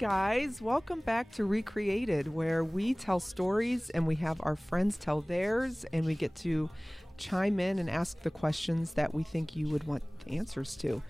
guys. Welcome back to Recreated, where we tell stories and we have our friends tell theirs, and we get to chime in and ask the questions that we think you would want answers to.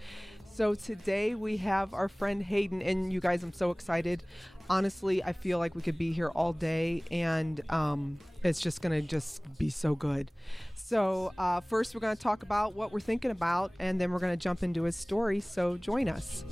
So today we have our friend Hayden, and you guys, I'm so excited. Honestly, I feel like we could be here all day, and um, it's just gonna just be so good. So uh, first, we're gonna talk about what we're thinking about, and then we're gonna jump into his story. So join us.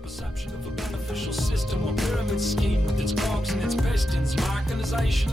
Perception of a beneficial system, a pyramid scheme with its cogs and its pistons. My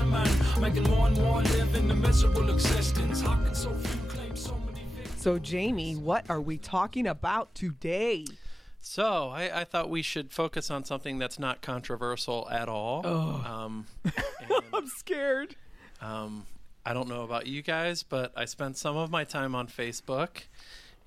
of man, making more and more live a miserable existence. How can so few claim so many? So Jamie, what are we talking about today? So I, I thought we should focus on something that's not controversial at all. Um, and, I'm scared. um, I don't know about you guys, but I spent some of my time on Facebook,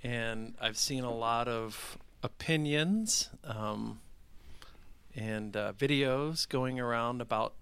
and I've seen a lot of opinions um, and uh, videos going around about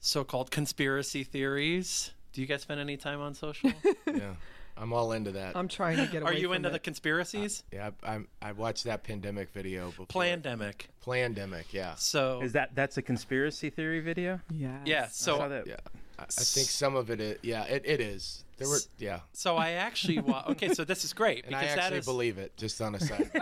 so-called conspiracy theories. Do you guys spend any time on social? yeah, I'm all into that. I'm trying to get away Are you from into it. the conspiracies? Uh, yeah, I, I'm. I watched that pandemic video. Before. Plandemic. Plandemic. Yeah. So Is that that's a conspiracy theory video? Yeah. yeah. I So saw that. Yeah. I, I think some of it. Is, yeah, it, it is. There were. Yeah. So I actually wa- okay. So this is great And because I that actually is believe it. Just on a side.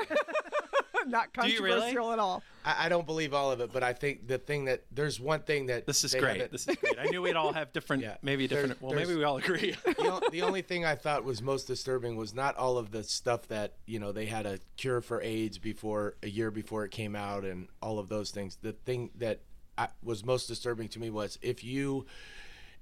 Not you controversial really? at all. I, I don't believe all of it, but I think the thing that there's one thing that this is great. This is great. I knew we'd all have different, Yeah. maybe There- different. well, there's- maybe we all agree. the, o- the only thing I thought was most disturbing was not all of the stuff that you know they had a cure for AIDS before a year before it came out and all of those things. The thing that I, was most disturbing to me was if you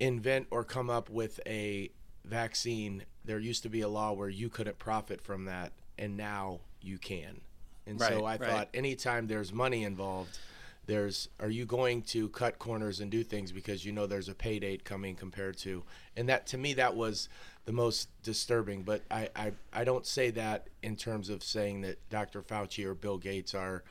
invent or come up with a vaccine, there used to be a law where you couldn't profit from that, and now you can. And so I Right, right. thought anytime there's money involved. There's are you going to cut corners and do things because you know there's a pay date coming compared to and that to me that was the most disturbing but I, I I don't say that in terms of saying that Dr. Fauci or Bill Gates are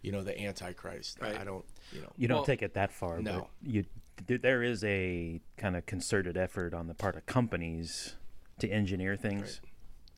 you know the antichrist Right. I don't you know You don't Well, take it that far, no. but you there is a kind of concerted effort on the part of companies to engineer things.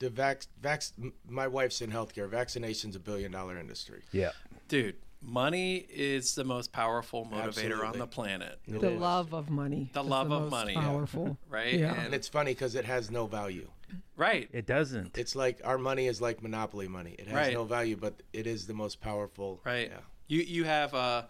The vax vax my wife's in healthcare vaccination's a billion dollar industry Yeah. Dude, money is the most powerful motivator on the planet, It The is. love of money. The is love of most money. Powerful. right? Yeah. and it's funny because it has no value right. It doesn't. it's like our money is like monopoly money it has Right. no value but it is the most powerful right. yeah You you have a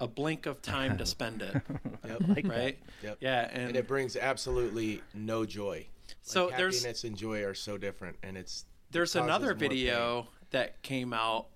a blink of time to spend it, yep. like right? Yep. Yeah, and, and it brings absolutely no joy. So like there's- happiness and joy are so different, and it's there's causes another video that came out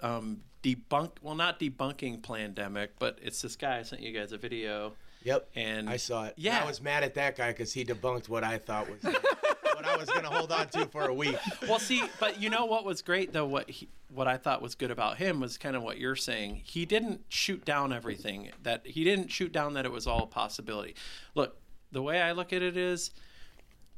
um debunk well not debunking Plandemic, but it's this guy i sent you guys a video Yep, And- I saw it. yeah. I was mad at that guy because he debunked what I thought was what I was going to hold on to for a week. well see but you know what was great though what he, what i thought was good about him was kind of what you're saying he didn't shoot down everything that he didn't shoot down that it was all a possibility look the way i look at it is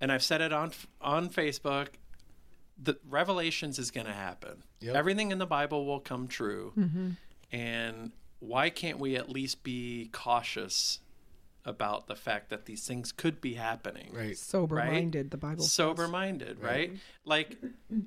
and i've said it on on facebook the revelations is going to happen. Yep. everything in the bible will come true. And why can't we at least be cautious about the fact that these things could be happening? Right. Sober Right? minded, the Bible sober minded right. Like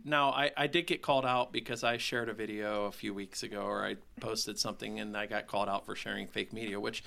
now I, I did get called out because i shared a video a few weeks ago or i posted something and i got called out for sharing fake media which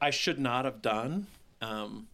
i should not have done. Um,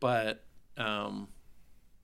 but um,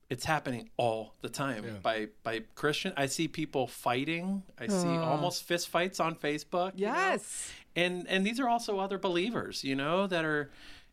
it's happening all the time Yeah. by by christian i see people fighting i see almost fist fights on facebook you know? Yes. and and these are also other believers you know that are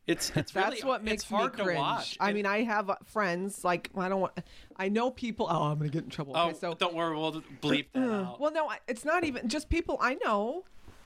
it's it's really That's what makes it's hard me to cringe. watch I And- mean, I have uh, friends like I don't want. I know people. Oh, I'm gonna get in trouble. Oh, Okay, so don't worry, we'll bleep that out. Well, no, it's not even just people I know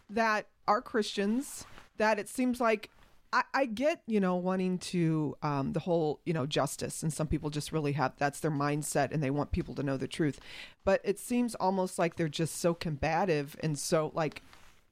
that are Christians that it seems like I, I get, you know, wanting to um, the whole, you know, justice, and some people just really have that's their mindset, and they want people to know the truth. But it seems almost like they're just so combative and so like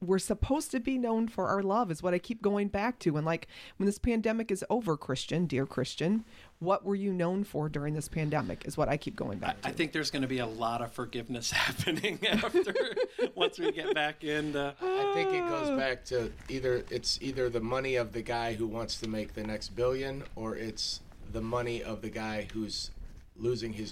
we're supposed to be known for our love is what I keep going back to. And like when this pandemic is over, Christian, dear Christian, what were you known for during this pandemic is what I keep going back to. I think there's going to be a lot of forgiveness happening after once we get back into. Uh, I think it goes back to either it's either the money of the guy who wants to make the next billion, or it's the money of the guy who's losing his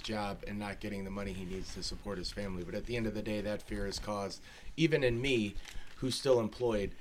job and not getting the money he needs to support his family. But at the end of the day, that fear is caused, even in me, who's still employed,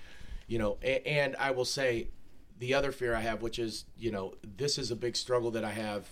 you know, a, and I will say the other fear I have, which is, you know, this is a big struggle that I have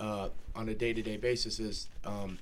uh, on a day to day basis, is um,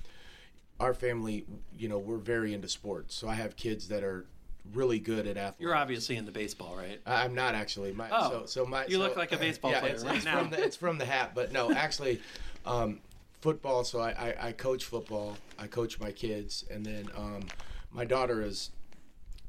our family, you know, we're very into sports. So I have kids that are really good at athletics. You're obviously into baseball, right? I'm not actually. My, Oh, so, so my you look like a baseball yeah, player it's, right it's now. From the, it's from the hat, but no, actually, um, football. So I, I, I coach football. I coach my kids, and then um, my daughter is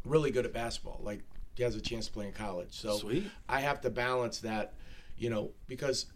really good at basketball. Like she has a chance to play in college. So Sweet. I have to balance that, you know, because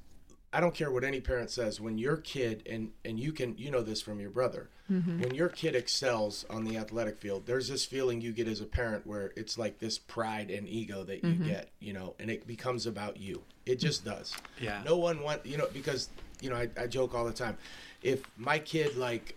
I don't care what any parent says. When your kid and and you can you know this from your brother, mm-hmm. when your kid excels on the athletic field, there's this feeling you get as a parent where it's like this pride and ego that you mm-hmm. get, you know, and it becomes about you. It just does. Yeah. No one want you know because you know I, I joke all the time. If my kid like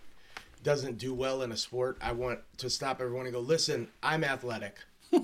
doesn't do well in a sport, I want to stop everyone and go, listen, I'm athletic.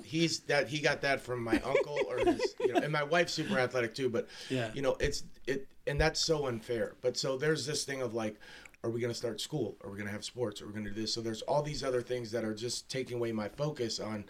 He's that he got that from my uncle or his, you know, and my wife's super athletic too. But Yeah. you know, it's it, and that's so unfair. But so there's this thing of like, are we going to start school? Are we going to have sports? Are we going to do this? So there's all these other things that are just taking away my focus on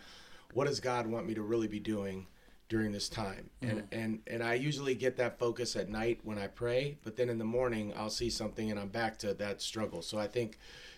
what does God want me to really be doing during this time and mm-hmm. and and I usually get that focus at night when I pray but then in the morning I'll see something and I'm back to that struggle so I think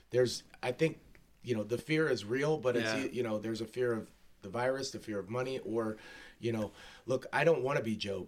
there's I think you know the fear is real but it's you know there's a fear of the virus the fear of money or you know look I don't want to be Job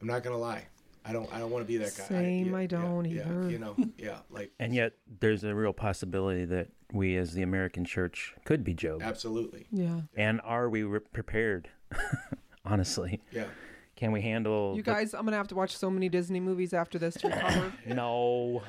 I'm not gonna lie I don't I don't want to be that guy Same, yeah, I don't yeah, either. yeah, you know yeah like And yet, there's a real possibility that we, as the American church, could be Job. absolutely Yeah. And are we re- prepared? Honestly, yeah can we handle? You the- guys, I'm gonna have to watch so many Disney movies after this to recover. no.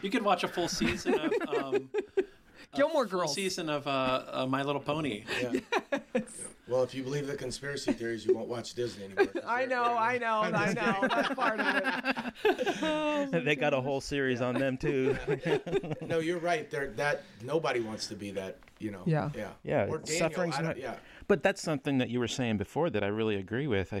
You could watch a full season of um, Gilmore Girls. season of uh, uh, My Little Pony. yeah well if you believe the conspiracy theories you won't watch Disney anymore. I they're- know, I know, I know. That's part of it. they got a whole series on them too. No, you're right. There, that nobody wants to be that. You know. Yeah. Yeah. Yeah, Or Daniel, suffering's don't- not- Yeah. But that's something that you were saying before that I really agree with. I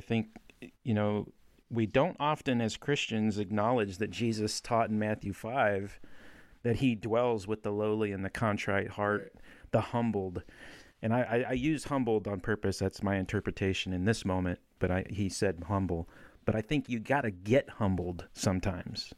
think, you know, we don't often as Christians acknowledge that Jesus taught in Matthew 5 that he dwells with the lowly and the contrite heart, the humbled. And I, I, I use humbled on purpose. That's my interpretation in this moment. But I, he said humble. But I think you got to get humbled sometimes.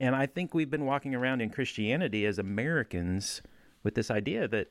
And I think we've been walking around in Christianity as Americans with this idea that,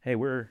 hey, we're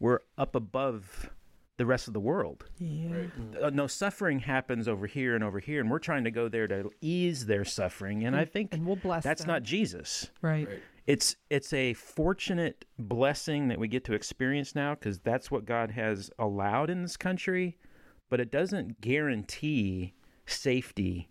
we're up above the rest of the world. Yeah. Uh, no suffering happens over here and over here, and we're trying to go there to ease their suffering. And I think And we'll bless that's them. not Jesus. Right. Right. It's it's a fortunate blessing that we get to experience now because that's what God has allowed in this country, but it doesn't guarantee safety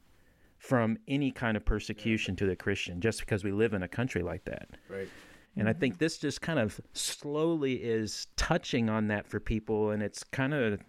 from any kind of persecution to the Christian just because we live in a country like that. Right. And I mm-hmm. think this just kind of slowly is touching on that for people, and it's kind of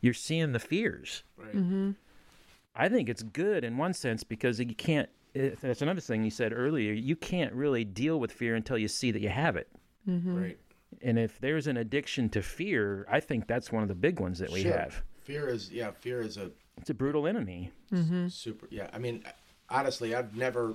you're seeing the fears. Right. Mm-hmm. I think it's good in one sense because you can't. it- That's another thing you said earlier. You can't really deal with fear until you see that you have it. Mm-hmm. Right. And if there's an addiction to fear, I think that's one of the big ones that we Sure. have. Fear is yeah. Fear is a It's a brutal enemy. super yeah. I mean, honestly, I've never.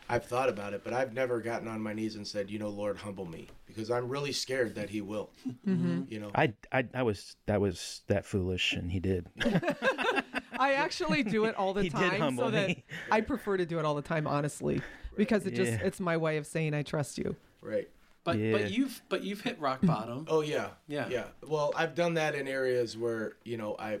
I've thought about it, but I've never gotten on my knees and said, you know, Lord, humble me, because I'm really scared that He will. Mm-hmm. Mm-hmm. You know. I, I, I was that was that foolish, and he did. I actually do it all the He did time, humble so that me. I prefer to do it all the time, honestly, because it just Yeah. it's my way of saying I trust you. right. But Yeah. but you've but you've hit rock bottom. Oh yeah. Yeah. Yeah. Well, I've done that in areas where you know I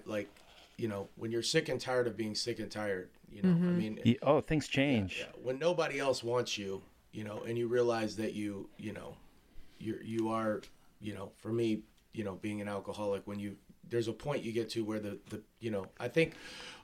like, you know, when you're sick and tired of being sick and tired. You know, I mm-hmm. mean, You- oh, things change. Yeah, when nobody else wants you, you know, and you realize that you, you know, you you are, you know, for me, you know, being an alcoholic, when you there's a point you get to where the the you know, I think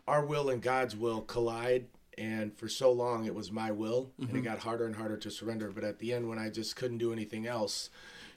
our will and God's will collide. And for so long, it was my will, and it mm-hmm. got harder and harder to surrender. But at the end, when I just couldn't do anything else,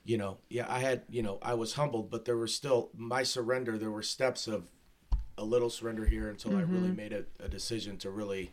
you know, yeah, I had, you know, I was humbled, but there were still my surrender. There were steps of a little surrender here until I really mm-hmm. made a, a decision to really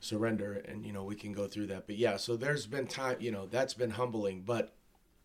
surrender and you know we can go through that. But yeah so there's been time you know that's been humbling. But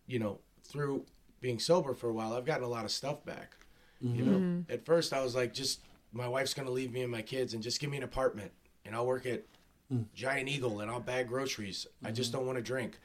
you know through being sober for a while i've gotten a lot of stuff back. You know mm-hmm. at first i was like just my wife's going to leave me and my kids and just give me an apartment and i'll work at mm. Giant Eagle and i'll bag groceries. I just mm-hmm. don't want to drink.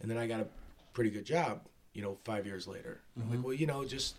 And then i got a pretty good job you know, five years later. I'm like, well, you know, just,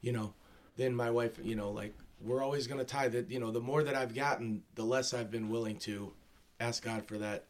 you know, then my wife, you know, like we're always gonna tie that. You know, the more that I've gotten, the less I've been willing to ask God for that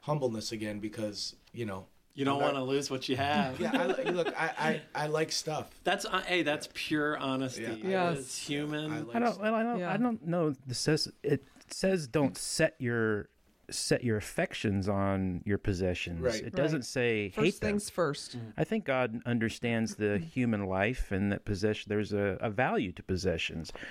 humbleness again because you know. You don't want to lose what you have. Yeah, I, look, I, I, I like stuff. That's uh, hey, that's pure honesty. Yeah. Yes. It's human. I like I don't. Well, I don't. Yeah. I don't know. This says it says don't set your set your affections on your possessions. Right. It doesn't Right. say First hate them. things first. Mm. I think God understands the human life and that possession. There's a, a value to possessions.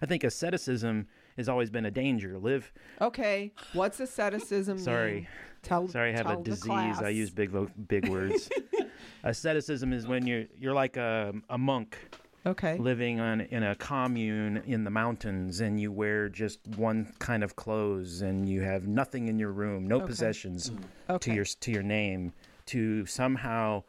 I think asceticism has always been a danger. Live. Okay, what's asceticism? Sorry. mean? Tell. Sorry, I have a disease. class. I use big big words. Asceticism is when you're you're like a a monk Okay. living on in a commune in the mountains and you wear just one kind of clothes and you have nothing in your room no possessions to Mm. Okay. your to your name to somehow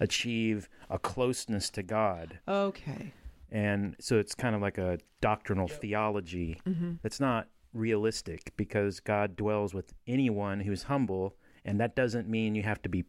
achieve a closeness to God Okay. and so it's kind of like a doctrinal theology Mm-hmm. that's not realistic because God dwells with anyone who's humble and that doesn't mean you have to be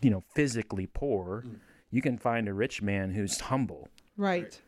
you know physically poor you can find a rich man who's humble Right.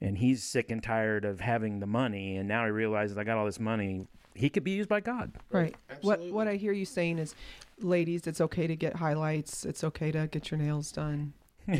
and he's sick and tired of having the money and now he realizes i got all this money he could be used by god Right. What Absolutely. what I hear you saying is, ladies, it's okay to get highlights. It's okay to get your nails done.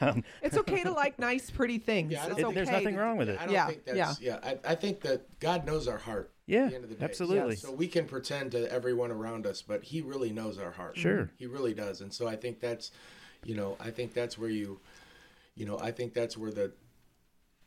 um, It's okay to like nice, pretty things. Yeah, it's it- okay. there's nothing to- wrong with it I don't Yeah, think that's yeah. I, I think that God knows our heart. Yeah, at the end of the day. absolutely. So we can pretend to everyone around us, but He really knows our heart. Sure. He really does, and so I think that's, you know, I think that's where you, you know, I think that's where the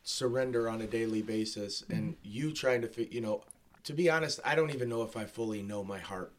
surrender on a daily basis and you trying to, you know, to be honest, I don't even know if I fully know my heart.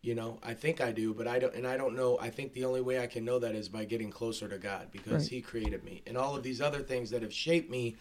You know, I think I do, but I don't, and I don't know. I think the only way I can know that is by getting closer to God because Right. He created me, and all of these other things that have shaped me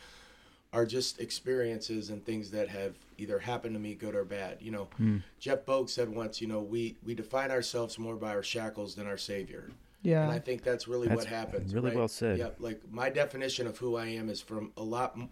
are just experiences and things that have either happened to me, good or bad. You know, hmm. Jeff Bogue said once, you know, we we define ourselves more by our shackles than our Savior. And I think that's really That's what happens. really right? well said. Yep. Like my definition of who I am is from a lot m-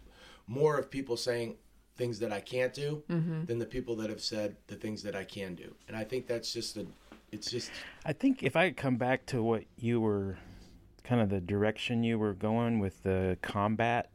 more of people saying things that I can't do Mm-hmm. than the people that have said the things that I can do. And I think that's just a, it's just i think if i come back to what you were kind of the direction you were going with the combat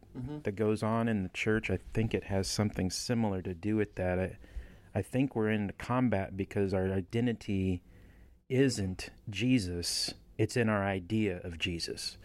that goes on in the church i think it has something similar to do with that i, I think we're in the combat because our identity isn't jesus it's in our idea of jesus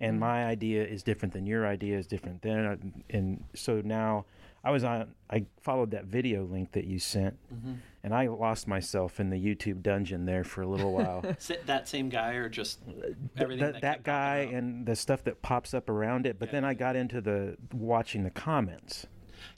and mm-hmm. my idea is different than your idea is different than uh, and so now i was on i followed that video link that you sent mm-hmm. and i lost myself in the youtube dungeon there for a little while that same guy or just uh, everything that, that, that guy and the stuff that pops up around it but then i got into the watching the comments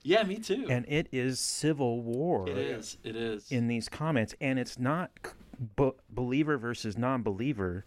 yeah, me too. and it is civil war it is. It is. in these comments and it's not b- believer versus non-believer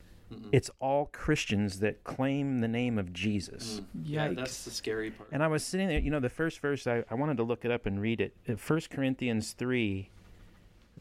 it's all christians that claim the name of jesus yeah, that's the scary part. and I was sitting there, you know, the first verse, I, I wanted to look it up and read it. Uh, First Corinthians 3,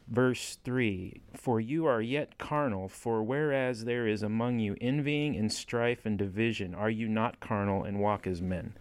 verse 3 For you are yet carnal, for whereas there is among you envying and strife and division, are you not carnal and walk as men?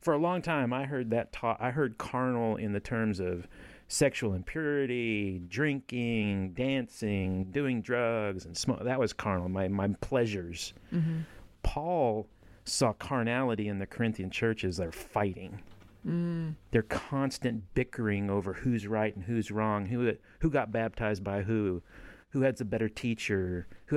For a long time, I heard that taught, I heard carnal in the terms of sexual impurity, drinking, dancing, doing drugs, and smoke. That was carnal, my, my pleasures. Mm-hmm. Paul saw carnality in the Corinthian churches. They're fighting. Mm. They're constant bickering over who's right and who's wrong, who who got baptized by who, who had the better teacher, who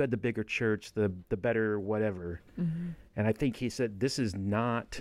had the bigger church, the the better whatever. Mm-hmm. And I think he said, "This is not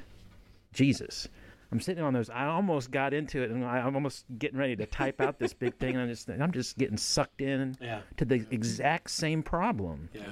Jesus." I'm sitting on those. I almost got into it, and I- I'm almost getting ready to type out this big thing, and I'm just I'm just getting sucked in Yeah. to the exact same problem. yeah.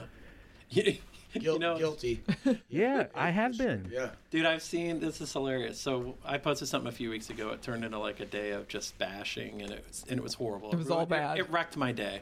You, guil- you know, guilty. Yeah, I have been. Yeah. Dude, I've seen this is hilarious. So I posted something a few weeks ago. It turned into like a day of just bashing, and it was and it was horrible. It was all ruined- bad. It, wrecked my day.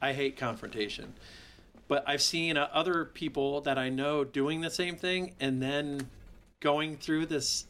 I hate confrontation, but I've seen uh, other people that I know doing the same thing, and then going through this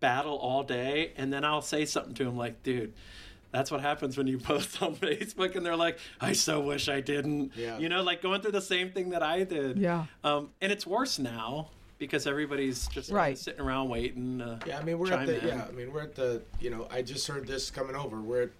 battle all day, and then I'll say something to them like, "Dude." That's what happens when you post on Facebook, and they're like, "I so wish I didn't." Yeah. You know, like going through the same thing that I did. Yeah. Um, and it's worse now because everybody's just kinda Right. sitting around waiting. Uh, Yeah, I mean we're at the in. yeah, I mean we're at the you know I just heard this coming over. We're at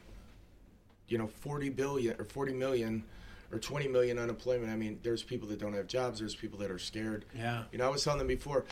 you know 40 billion or 40 million or 20 million unemployment. I mean, there's people that don't have jobs. There's people that are scared. Yeah. You know, I was telling them before,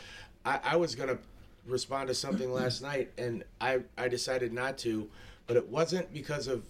I, I was gonna respond to something last night, and I I decided not to, but it wasn't because of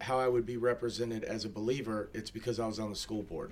how I would be represented as a believer. It's because I was on the school board.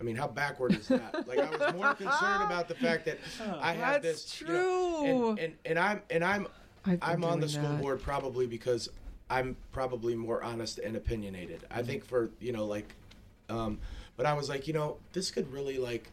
I mean, how backward is that? like, I was more concerned about the fact that I had That's this. you know, true. and, and and I'm and I'm I'm on the school that. board probably because I'm probably more honest and opinionated. I think for you know like, um, but I was like, you know, this could really like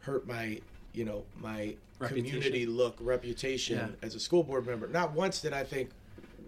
hurt my you know my Reputation. community look reputation Yeah. as a school board member. Not once did I think,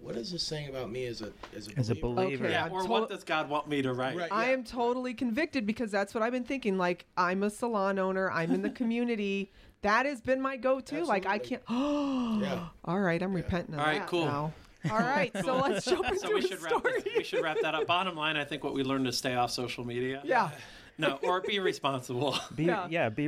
what is this saying about me as a as a As a believer? believer. Okay, Yeah, or to- what does God want me to write? Right. I am totally convicted because that's what I've been thinking. Like, I'm a salon owner, I'm in the community. That has been my go to. Like, I can't. Oh, Yeah. all right, I'm repenting of All right, that cool. now. All right, so let's jump into So we the should wrap story. this, we should wrap that up. Bottom line, I think what we learned is stay off social media. Yeah. No, or be responsible. Be, Yeah. yeah. be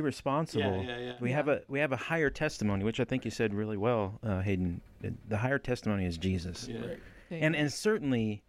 responsible. Yeah, yeah, yeah. We have a we have a higher testimony, which I think you said really well, uh, Hayden. The higher testimony is Jesus, Yeah. Right. and and certainly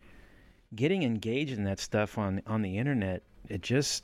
getting engaged in that stuff on on the internet, it just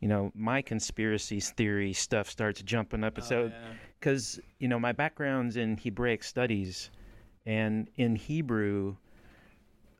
you know my conspiracy theory stuff starts jumping up. so Oh, yeah. because you know my background's in Hebraic studies, and in Hebrew,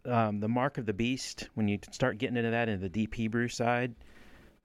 um, the mark of the beast. When you start getting into that in the deep Hebrew side,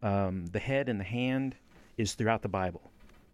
um, the head and the hand is throughout the Bible.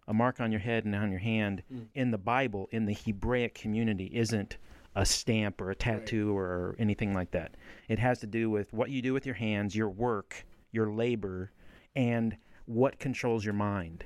A mark on your head and on your hand in the Bible in the Hebraic community isn't a stamp or a tattoo or anything like that. It has to do with what you do with your hands, your work, your labor, and what controls your mind.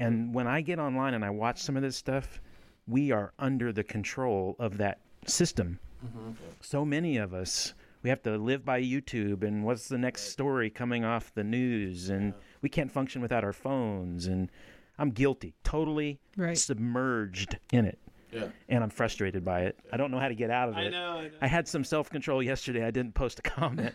And when I get online and I watch some of this stuff, we are under the control of that system. Mm-hmm. So many of us, we have to live by YouTube and what's the next story coming off the news, and we can't function without our phones. And I'm guilty, totally Right. submerged in it. Yeah. And I'm frustrated by it. I don't know how to get out of it. I know. I know. I had some self control yesterday. I didn't post a comment,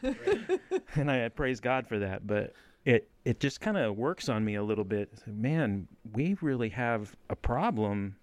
and I praise God for that. But it it just kind of works on me a little bit. Man, we really have a problem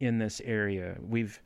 in this area. We've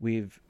we've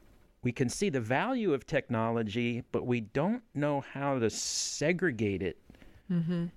we can see the value of technology, but we don't know how to segregate it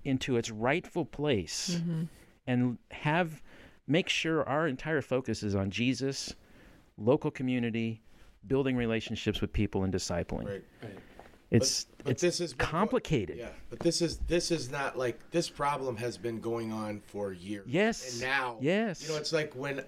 into its rightful place and have make sure our entire focus is on Jesus, local community, building relationships with people and discipling. Right. Right. It's but it's this is complicated. Yeah, but this is this is not like this problem has been going on for years. Yes. And now, Yes. you know, it's like when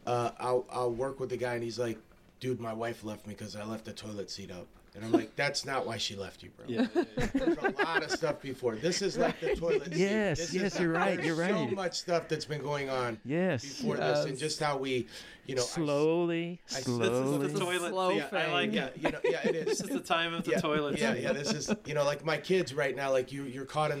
uh, I'll I'll work with a guy and he's like, "Dude, my wife left me because I left the toilet seat up," and I'm like, "That's not why she left you, bro." Yeah, yeah, yeah. There's a lot of stuff before. This is like the toilet seat. Yes, This yes, is, you're right, you're right. So much stuff that's been going on Yes. before this, and just how we, you know, I- slowly, I- this is slowly. This is the toilet. Slow seat. I like yeah, it. you know, yeah, it is. This is the time of the yeah, toilet. Yeah, yeah. This is you know like my kids right now. Like you, you're caught in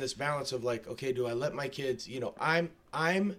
this balance of like, okay, do I let my kids? You know, I'm I'm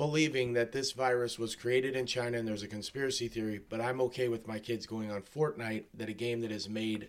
believing that this virus was created in China and there's a conspiracy theory, but I'm okay with my kids going on Fortnite, that a game that is made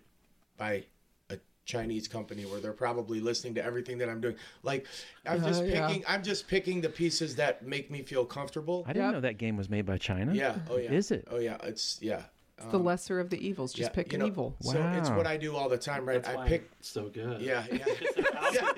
by a Chinese company where they're probably listening to everything that I'm doing. Like I'm uh, just Yeah, yeah. picking I'm just picking the pieces that make me feel comfortable. I didn't Yep. know that game was made by China. Yeah. Oh yeah. Is it? Oh yeah. It's yeah. It's the um, lesser of the evils. Just pick you an know, evil. So it's what I do all the time, right? That's I pick it's so good. yeah, yeah.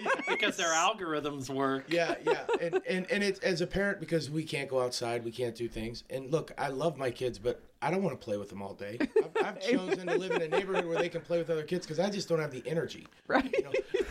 because their algorithms work. yeah, yeah, and and and it's as a parent because we can't go outside, we can't do things. And look, I love my kids, but I don't want to play with them all day. I've, I've chosen to live in a neighborhood where they can play with other kids because I just don't have the energy. Right. You know,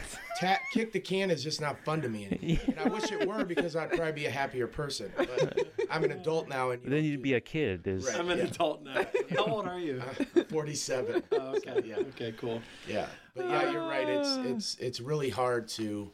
ta kick the can is just not fun to me anymore. And I wish it were because I'd probably be a happier person. But I'm an adult now, and you Then don't you'd be a kid. Is Right. I'm an Yeah. adult now. How old are you? that. 47. Oh, okay. yeah. Okay. Cool. Yeah, but yeah, you're right. It's it's it's really hard to,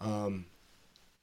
um,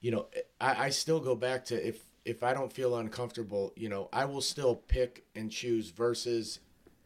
you know, I, I still go back to if if I don't feel uncomfortable, you know, I will still pick and choose verses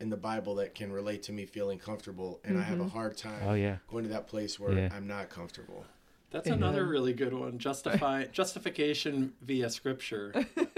in the Bible that can relate to me feeling comfortable, and I have a hard time Oh, yeah. going to that place where Yeah. I'm not comfortable. That's another really good one. Justify justification via scripture.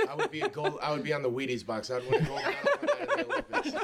I would be a gold. I would be on the Wheaties box. I'd win a gold medal for that in the Olympics.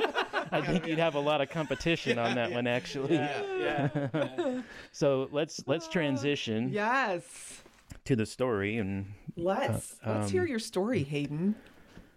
I think you'd have a lot of competition on that one, actually. yeah. yeah. So let's let's transition Yes. to the story and Let's Uh, let's um, hear your story, Hayden.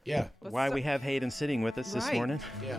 Yeah. What's Why we have Hayden sitting with us this morning. Yeah.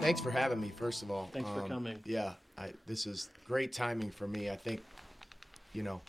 Thanks for having me, first of all. Thanks for um, coming. Yeah, I, this is great timing for me. I think, you know,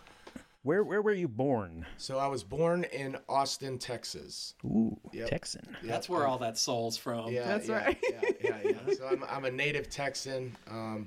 where where were you born? so I was born in Austin, Texas. Ooh, Yep. Texan. That's where all that soul's from. Yeah, That's yeah, right. yeah, yeah, yeah. So I'm, I'm a native Texan. Um,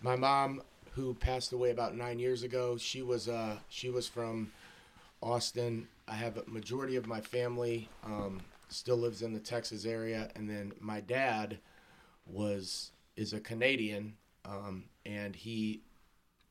my mom, who passed away about nine years ago, she was uh, she was from Austin. I have a majority of my family um, still lives in the Texas area, and then my dad was is a Canadian, um, and he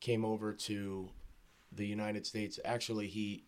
came over to the United States. Actually, he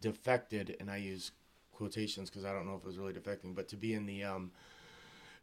defected, and I use quotations because I don't know if it was really defecting, but to be in the um,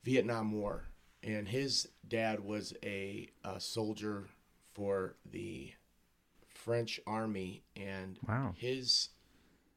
Vietnam War, and his dad was a, a soldier for the French army, and Wow. his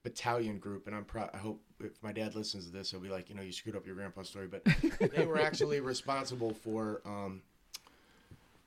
battalion group. And I'm proud. I hope if my dad listens to this, he'll be like, you know, you screwed up your grandpa's story, but they were actually responsible for um,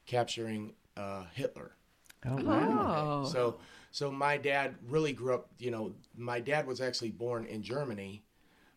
capturing uh, Hitler. Oh wow. Oh. So, so my dad really grew up. You know, my dad was actually born in Germany,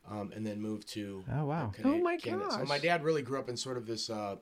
um, and then moved to. Oh, wow. Cana- Oh, my Canada. So gosh. my dad really grew up in sort of this uh,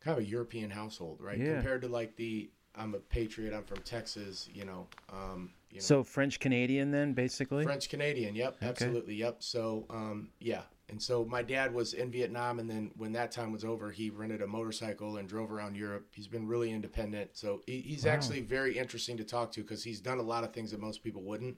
kind of a European household, right? Yeah. Compared to like the, I'm a patriot. I'm from Texas. You know. Um, you know So French Canadian then, basically. French Canadian. Yep, absolutely. Yep. So, um, yeah. And so my dad was in Vietnam, and then when that time was over, he rented a motorcycle and drove around Europe. He's been really independent. So he, he's Wow. actually very interesting to talk to because he's done a lot of things that most people wouldn't.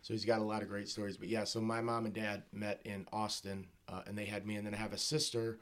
So he's got a lot of great stories. But yeah, so my mom and dad met in Austin, uh, and they had me, and then I have a sister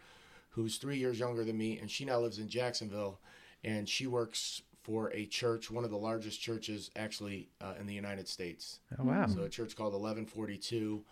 who's three years younger than me, and she now lives in Jacksonville, and she works for a church, one of the largest churches actually uh, in the United States. Oh wow. So a church called Eleven22.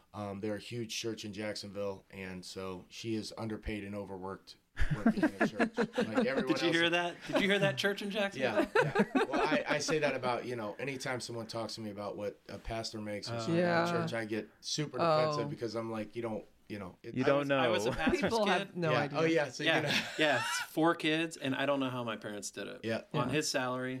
Um, they're a huge church in Jacksonville, and so she is underpaid and overworked working in a church. Like everyone Did you else. hear that? Did you hear that, Church in Jacksonville? Yeah, yeah. Well, I, I say that about you know anytime someone talks to me about what a pastor makes or Oh. something in Yeah. church, I get super Oh. defensive because I'm like, you don't, you know, it, You I don't was- know. I was a pastor's People kid. have no yeah. idea. Oh yeah, so yeah, you know, yeah, it's four kids, and I don't know how my parents did it. Yeah. on Yeah. his salary,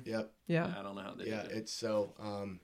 yep, Yeah. I don't know how they yeah. did it. Yeah, it's so, um,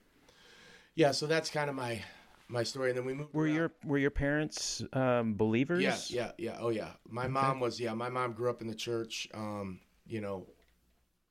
yeah. So that's kind of my my story, and then we moved. Were around. your were your parents um, believers? Yeah, yeah, yeah. Oh, yeah. My mom was. Yeah, my mom grew up in the church. Um, you know,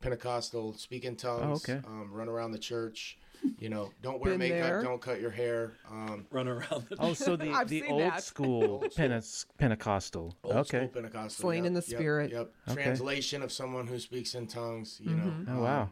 Pentecostal, speak in tongues. Oh, okay. Um, run around the church. You know, don't wear Been makeup. there. Don't cut your hair. Um, Run around. The Oh, so the I've the seen old that. school Old school. Pente- Pentecostal. old okay. school Pentecostal. Slain yep, in the spirit. Yep. Okay. Translation of someone who speaks in tongues. You know. Mm-hmm. Oh Um, wow.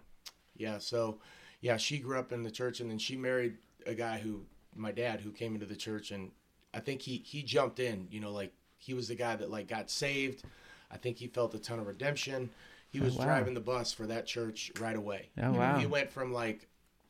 Yeah. So, yeah, she grew up in the church, and then she married a guy who, my dad, who came into the church, and I think he he jumped in. You know, like he was the guy that like got saved. I think he felt a ton of redemption. He was wow. driving the bus for that church right away. Oh, You know, wow. He went from like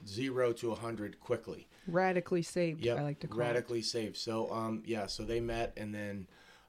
zero to a hundred quickly. Radically saved, Yep. I like to call it. radically saved. So um yeah, so they met and then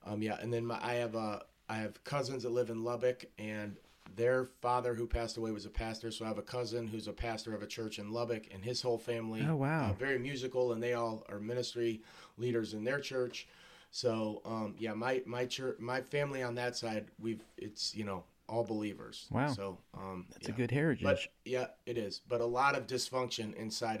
um yeah, and then my I have uh I have cousins that live in Lubbock and their father who passed away was a pastor, so I have a cousin who's a pastor of a church in Lubbock and his whole family Oh, wow. uh, very musical and they all are ministry leaders in their church. So um yeah, my my church my family on that side, we've it's you know all believers. Wow. So um It's yeah. a good heritage. But yeah, it is. But a lot of dysfunction inside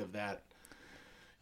of that.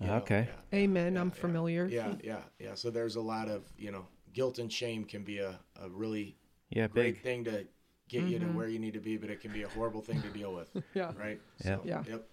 you know, Okay. yeah. Amen. Yeah, I'm yeah, familiar. Yeah, yeah, yeah. So there's a lot of you know guilt and shame can be a, a really yeah, great big. thing to get you to where you need to be, but it can be a horrible thing to deal with. Yeah. Right. Yeah. So, Yeah. Yep.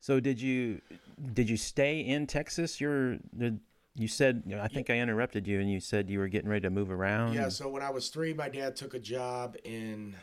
So did you did you stay in Texas? You're the you said I think I interrupted you and you said you were getting ready to move around. Yeah. So when I was three, my dad took a job in.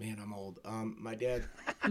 Man, I'm old. Um, my dad,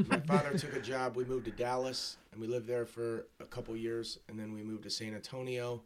my father took a job. We moved to Dallas, and we lived there for a couple years, and then we moved to San Antonio.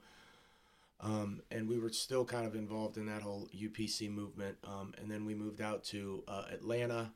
Um, and we were still kind of involved in that whole UPC movement. Um, and then we moved out to uh, Atlanta,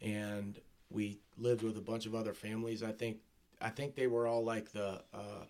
and we lived with a bunch of other families. I think, I think they were all like the. Uh,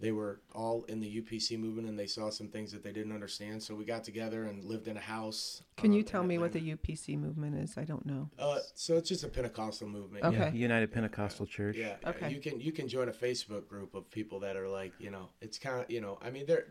they were all in the UPC movement and they saw some things that they didn't understand. So we got together and lived in a house. Can you um, tell in me what the UPC movement is? I don't know. Uh, so it's just a Pentecostal movement. Okay. Yeah, United Pentecostal Church. Yeah, yeah. Okay. You can you can join a Facebook group of people that are like you know it's kind of you know I mean they're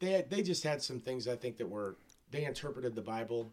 they they just had some things I think that were they interpreted the Bible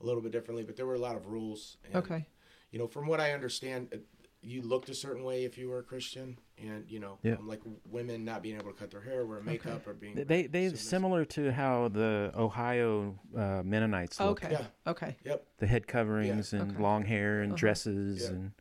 a little bit differently, but there were a lot of rules. And, Okay. You know, from what I understand, uh, you looked a certain way if you were a Christian, and you know, Yeah. um, like women not being able to cut their hair, wear makeup, or being They they submissive. similar to how the Ohio uh, Mennonites look. Okay. Yeah. Okay. Yep. The head coverings and Okay. long hair and Uh-huh. dresses Yeah. and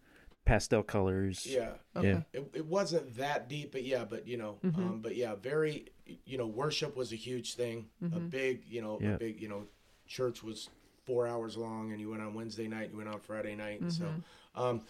pastel colors. Yeah. Okay. Yeah. It, it wasn't that deep, but yeah, but you know, Mhm. um, but yeah, very, you know, worship was a huge thing. A Mhm. big, you know, Yeah. a big, you know, church was four hours long, and you went on Wednesday night, you went on Friday night, and Mhm. so, um,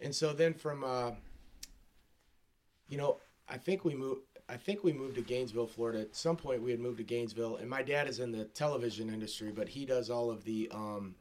and so then from, uh, you know, I think we moved. I think we moved to Gainesville, Florida. At some point, we had moved to Gainesville, and my dad is in the television industry, but he does all of the um,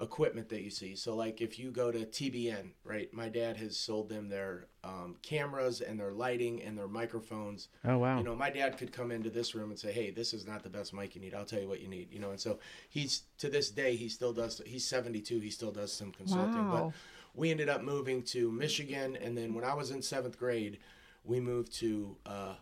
equipment that you see. So, like, if you go to TBN, right? My dad has sold them their um, cameras and their lighting and their microphones. Oh wow. You know, my dad could come into this room and say, "Hey, this is not the best mic you need. I'll tell you what you need." You know, and so he's to this day he still does. He's 72. He still does some consulting, Wow. but we ended up moving to Michigan, and then when I was in seventh grade, we moved to uh,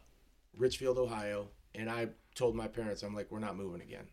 Richfield, Ohio, and I told my parents, "I'm like, we're not moving again."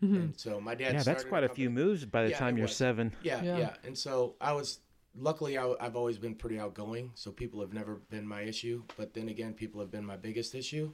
And so my dad. yeah, that's quite a few moves by the Yeah, time you're was. seven. Yeah, Yeah. yeah, And so I was luckily I, have always been pretty outgoing, so people have never been my issue. But then again, people have been my biggest issue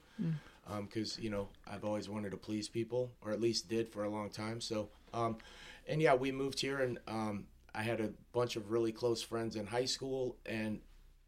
because you know I've always wanted to please people, or at least did for a long time. So, um, and yeah, we moved here, and um, I had a bunch of really close friends in high school, and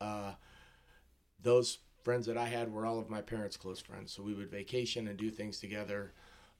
uh, those friends that I had were all of my parents' close friends. So we would vacation and do things together.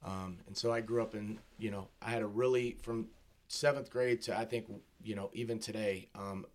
Um, and so I grew up in, you know, I had a really, from seventh grade to I think, you know, even today, um,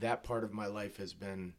that part of my life has been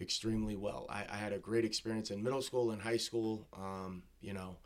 extremely well. I, I had a great experience in middle school and high school. Um, you know,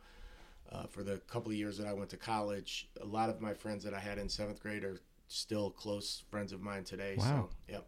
uh, for the couple of years that I went to college, a lot of my friends that I had in seventh grade are still close friends of mine today. Wow. So, yep.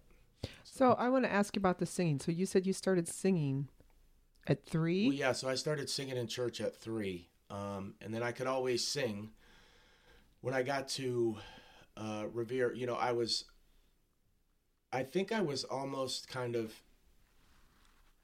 So I want to ask you about the singing. So you said you started singing at three. Well, yeah, so I started singing in church at three, um, and then I could always sing. When I got to uh, Revere, you know, I was. I think I was almost kind of.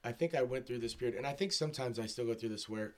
I think I went through this period, and I think sometimes I still go through this where,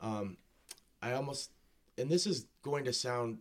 um, I almost, and this is going to sound.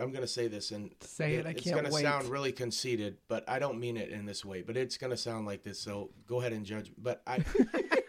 I'm going to say this, and Say it, I it's can't going to sound really conceited, but I don't mean it in this way. But it's going to sound like this, so go ahead and judge. But I.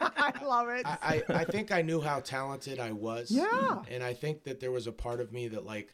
I love it. I, I, I think I knew how talented I was. Yeah. And I think that there was a part of me that like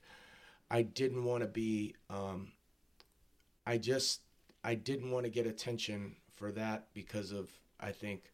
I didn't want to be um I just I didn't want to get attention for that because of I think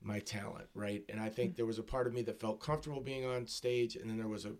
my talent, right? And I think there was a part of me that felt comfortable being on stage and then there was a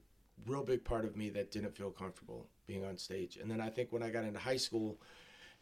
real big part of me that didn't feel comfortable being on stage. And then I think when I got into high school,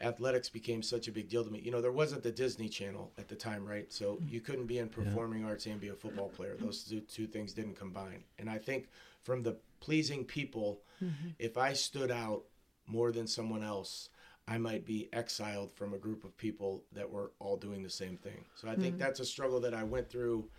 athletics became such a big deal to me. You know, there wasn't the Disney Channel at the time, right? So mm-hmm. you couldn't be in performing arts and be a football player. Those two, two things didn't combine. And I think from the pleasing people, mm-hmm. if I stood out more than someone else, I might be exiled from a group of people that were all doing the same thing. So I think mm-hmm. that's a struggle that I went through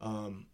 um,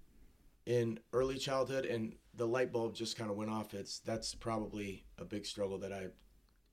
in early childhood, and the light bulb just kind of went off. It's that's probably a big struggle that I,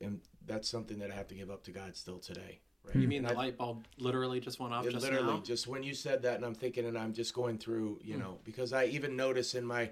and that's something that I have to give up to God still today. Right? You mean the I- light bulb literally just went off it just literally now? just when you said that and i'm thinking and i'm just going through Hmm. you know because i even notice in my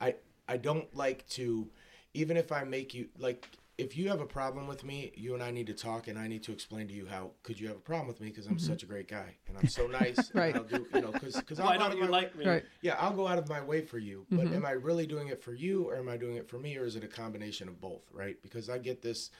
i i don't like to even if i make you like if you have a problem with me you and i need to talk and i need to explain to you how could you have a problem with me because i'm such a great guy and i'm so nice Mm-hmm. Right. and I'll do, you know because because Why don't you like me? right. yeah i'll go out of my way for you but Mm-hmm. am i really doing it for you or am i doing it for me or is it a combination of both right because i get this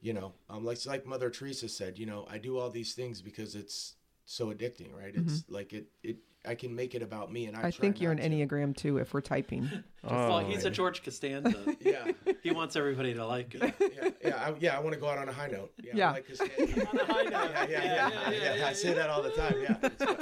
you know um like like mother teresa said you know i do all these things because it's so addicting right it's like it it i can make it about me and i. I try think you're an not to. Enneagram too. If we're typing, well, Oh, he's a George Costanza. yeah he wants everybody to like him. yeah yeah I, yeah i want to go out on a high note yeah, Yeah. I like Costanza. On a high note. yeah, yeah, yeah, yeah, yeah, i say that all the time yeah It's so,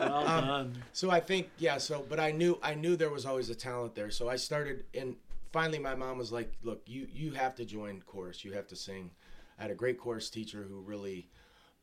Well Um, done. So I think yeah. So but I knew I knew there was always a talent there. So I started and finally my mom was like, "Look, you you have to join chorus. You have to sing." I had a great chorus teacher who really,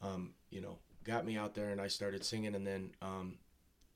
um, you know, got me out there and I started singing. And then um,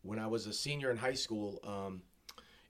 when I was a senior in high school, um,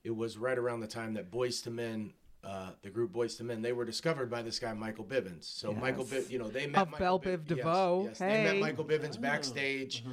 it was right around the time that Boyz II Men. Uh, the group Boyz II Men, they were discovered by this guy Michael Bivins. So Michael, Yes. Biv, you know, they met Of Michael Bell Biv- Biv yes, DeVoe. Yes, they met Michael Bivins backstage.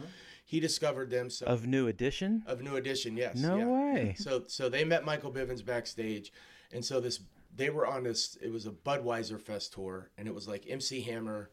He discovered them. So Of New Edition? of New Edition, yes. No yeah. way. So so they met Michael Bivins backstage, and so this they were on this. It was a Budweiser Fest tour, and it was like MC Hammer,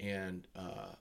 and uh,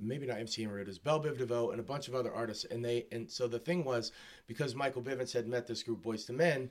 maybe not MC Hammer, it was Bell Biv DeVoe and a bunch of other artists. And they and so the thing was because Michael Bivins had met this group Boyz II Men,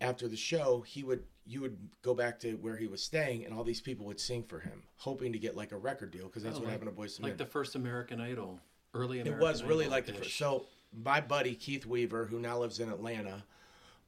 after the show, he would you would go back to where he was staying, and all these people would sing for him, hoping to get like a record deal because that's Oh, what like- happened to Boys to Like Men. Like the first American Idol, early It was really Idol like the first. So my buddy Keith Weaver, who now lives in Atlanta,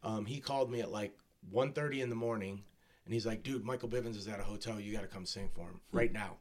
um, he called me at like 1.30 in the morning, and he's like, "Dude, Michael Bivins is at a hotel. You got to come sing for him Hmm. right now."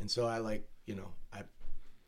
And so I like, you know, I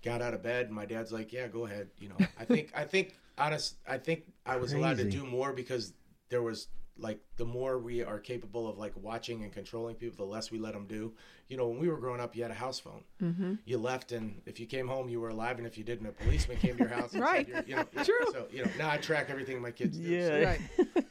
got out of bed, and my dad's like, "Yeah, go ahead." You know, I think, I think, honest, I think I was allowed to do more because there was like the more we are capable of like watching and controlling people, the less we let them do. You know, when we were growing up, you had a house phone. Mm-hmm. You left, and if you came home, you were alive, and if you didn't, a policeman came to your house. And Right. Said you're, know, True. So you know, now I track everything my kids do. Yeah.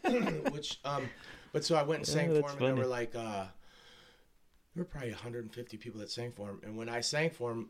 Right. Which, um, but so I went and sang Oh, for them, him, and they were like, uh, there were probably 150 people that sang for him, and when I sang for him,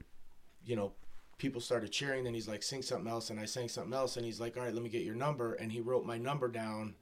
you know, people started cheering. Then he's like, sing something else, and I sang something else, and he's like, all right, let me get your number, and he wrote my number down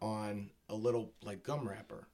on a little like gum wrapper.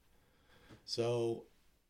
So,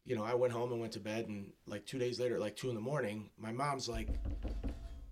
you know, I went home and went to bed, and like two days later, like two in the morning, my mom's like,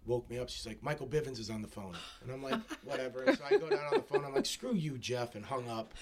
woke me up. She's like, Michael Bivins is on the phone, and I'm like, whatever. So I go down on the phone. I'm like, screw you, Jeff, and hung up.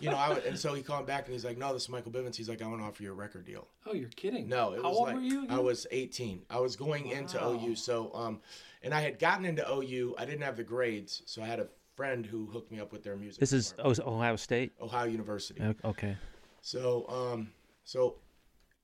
You know, I would, and so he called back and he's like, no, this is Michael Bivins. He's like, I want to offer you a record deal. Oh, you're kidding? No, it How was old like were you? I was 18. I was going into OU, so um, and I had gotten into OU. I didn't have the grades, so I had a friend who hooked me up with their music. This is department. oh, Ohio State. Ohio University. Okay. So um so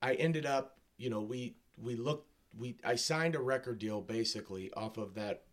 I ended up, you know, we we looked we I signed a record deal basically off of that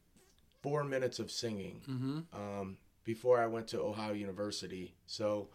4 minutes of singing. Mm-hmm. Um before I went to Ohio University. So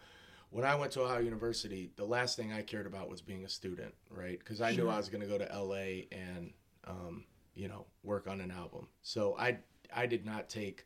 when I went to Ohio University, the last thing I cared about was being a student, right? Cuz I knew Sure. I was going to go to LA and um you know, work on an album. So I I did not take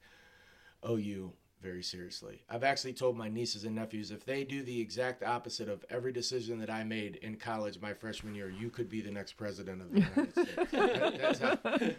OU very seriously. I've actually told my nieces and nephews if they do the exact opposite of every decision that I made in college my freshman year, you could be the next president of the United States. That- that's how,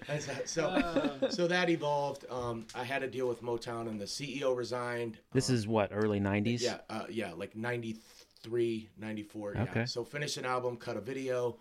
that's how, so, so that evolved. Um, I had a deal with Motown, and the CEO resigned. This Um, is what early '90s. yeah, uh, yeah, like 93, 94. Yeah. Okay. So finish an album, cut a video.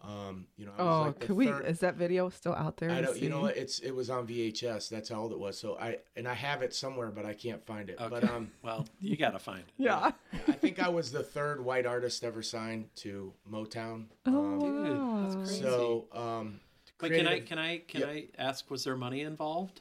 Um, you know, I was Oh, like the could we? third- Is that video still out there? I don't. You know? It's it was on VHS. That's how old it was. So I and I have it somewhere, but I can't find it. Okay. But um, well, you gotta find it. Yeah. I think I was the third white artist ever signed to Motown. Oh, Um. Dude, that's crazy. so um, Wait, can I can I can Yep. I ask? Was there money involved?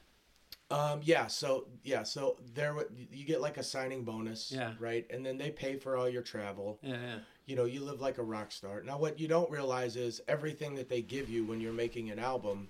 Um, yeah. So yeah. So there, wa- you get like a signing bonus. Yeah. Right, and then they pay for all your travel. Yeah, yeah. You know, you live like a rock star. Now, what you don't realize is everything that they give you when you're making an album,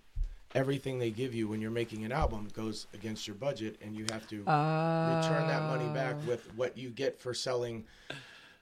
everything they give you when you're making an album goes against your budget, and you have to return that money back with what you get for selling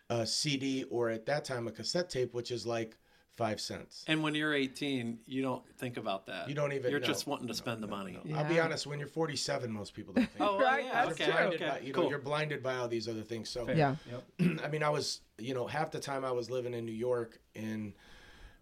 a CD or at that time a cassette tape, which is like five cents. And when you're 18, you don't think about that. You don't even. You're no, just wanting to no, spend the no, money. no. I'll be honest. When you're 47, most people don't think. Oh, about Right, yeah. it. Okay. You're blinded okay. by, you know, cool. you're blinded by all these other things. So Yeah. I mean, I was, you know, half the time I was living in New York in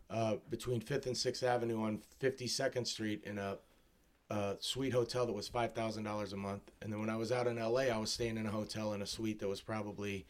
uh, between Fifth and Sixth Avenue on 52nd Street in a, a suite hotel that was five thousand dollars a month, and then when I was out in L.A., I was staying in a hotel in a suite that was probably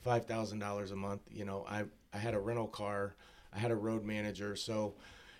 five thousand dollars a month. You know, I I had a rental car, I had a road manager, so.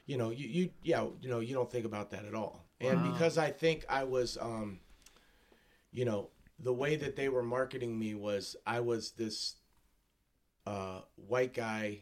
You know, you, you yeah, you know, you don't think about that at all. And Wow. because I think I was um you know, the way that they were marketing me was I was this uh, white guy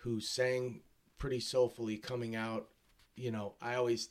who sang pretty soulfully coming out. You know, I always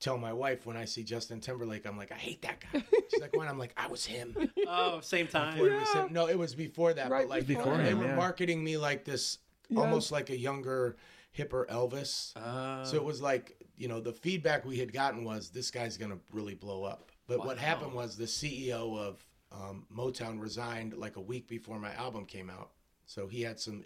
tell my wife when I see Justin Timberlake, I'm like, I hate that guy. She's like, when I'm like, I was him. Oh, same time. Before he was him. No, it was before that. Right but like before they were yeah. marketing me like this, Yeah. almost like a younger, hipper Elvis. Uh, So it was like, you know, the feedback we had gotten was this guy's going to really blow up. But what happened was the CEO of um, Motown resigned like a week before my album came out. So he had some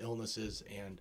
illnesses and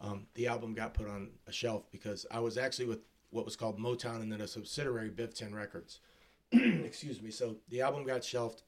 um, the album got put on a shelf because I was actually with what was called Motown and then a subsidiary Biv 10 Records. Excuse me. So the album got shelved.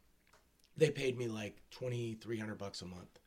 They paid me like 2300 bucks a month.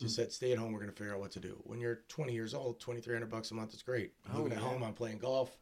Just said, stay at home. We're going to figure out what to do. When you're 20 years old, 2300 bucks a month is great. I'm Oh, living at home. I'm playing golf.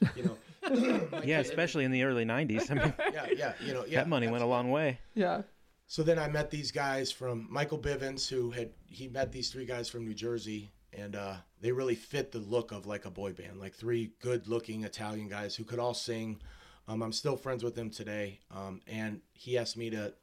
You know. My Yeah, kid- especially in the early '90s. I mean, Yeah, yeah. You know, yeah. that money went a long way. Yeah. So then I met these guys from Michael Bivins, who had he met these three guys from New Jersey, and uh, they really fit the look of like a boy band, like three good-looking Italian guys who could all sing. Um, I'm still friends with him today, um, and he asked me to,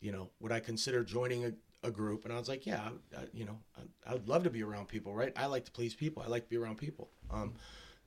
you know, would I consider joining a, a group? And I was like, yeah, I, you know, I, I would love to be around people, right? I like to please people. I like to be around people, um,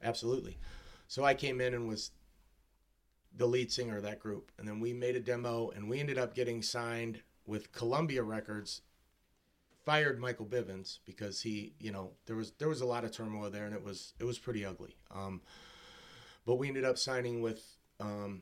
absolutely. So I came in and was the lead singer of that group, and then we made a demo, and we ended up getting signed with Columbia Records fired Michael Bivins because he, you know, there was there was a lot of turmoil there, and it was it was pretty ugly. Um, but we ended up signing with um,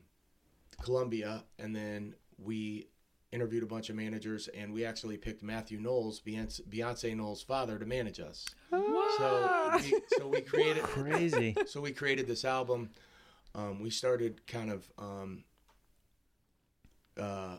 Columbia, and then we interviewed a bunch of managers, and we actually picked Matthew Knowles, Beyonce, Beyonce Knowles' father, to manage us. So we, so we created Crazy. so we created this album. Um, we started kind of um, uh,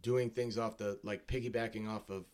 doing things off the like piggybacking off of.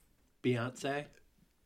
Beyonce.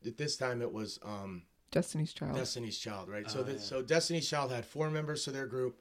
At this time, it was um, Destiny's Child. Destiny's Child, right? so, Oh, that, yeah. so Destiny's Child had four members to their group.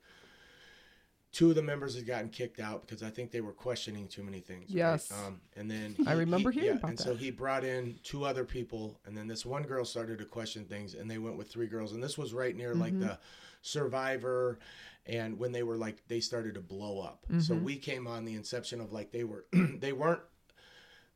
Two of the members had gotten kicked out because I think they were questioning too many things. right? Yes. Um, and then I remember hearing about and so he brought in two other people, and then this one girl started to question things, and they went with three girls, and this was right near like Mm-hmm. the Survivor, and when they were like they started to blow up. So Mm-hmm. we came on the inception of like they were they weren't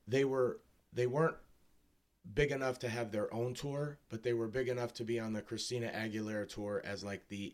they were they weren't big enough to have their own tour, but they were big enough to be on the Christina Aguilera tour as like the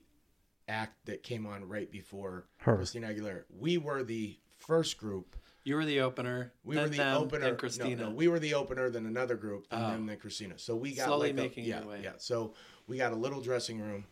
act that came on right before Her. Christina Aguilera. We were the first group. You were the opener. We then were the them, opener. Then Christina. No, no, we were the opener, then another group, and Oh. then then Christina. So we got Slowly like making a, yeah, way. yeah. So we got a little dressing room.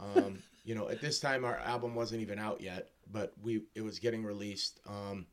Um, you know, at this time our album wasn't even out yet, but we it was getting released. Um,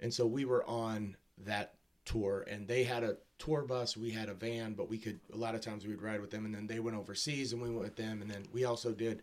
and so we were on that tour and they had a tour bus we had a van but we could a lot of times we'd ride with them and then they went overseas and we went with them and then we also did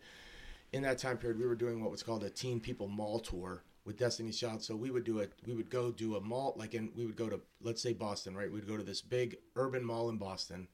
in that time period we were doing what was called a teen people mall tour with destiny's child so we would do it we would go do a mall like in we would go to let's say boston right we'd go to this big urban mall in boston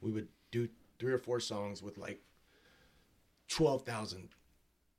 we would do three or four songs with like 12,000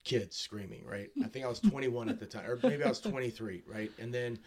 kids screaming, right? I think I was 21 at the time, or maybe I was 23, right? And then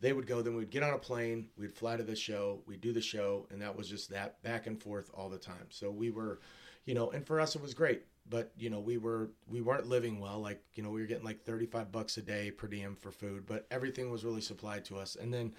they would go, then we'd get on a plane, we'd fly to the show, we'd do the show, and that was just that back and forth all the time. So we were, you know, and for us it was great, but you know, we were we weren't living well. Like you know, we were getting like 35 bucks a day per diem for food, but everything was really supplied to us. And then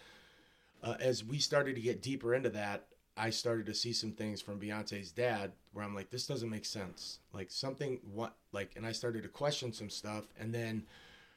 uh, as we started to get deeper into that, I started to see some things from Beyonce's dad where I'm like, this doesn't make sense. Like something what like, and I started to question some stuff, and then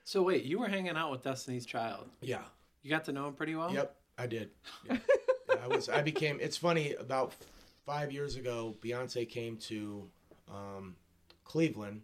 So wait, you were hanging out with Destiny's Child. yeah, You got to know him pretty well. Yep, I did. Yeah. I was. I became. It's funny. About five years ago, Beyonce came to um, Cleveland,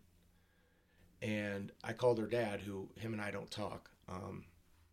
and I called her dad, who him and I don't talk, um,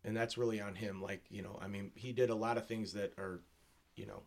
and that's really on him. Like you know, I mean, he did a lot of things that are, you know,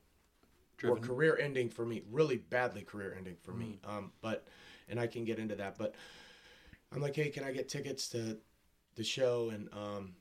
were career ending for me. Really badly career ending for me. Um, but, and I can get into that. But I'm like, hey, can I get tickets to the show? And um,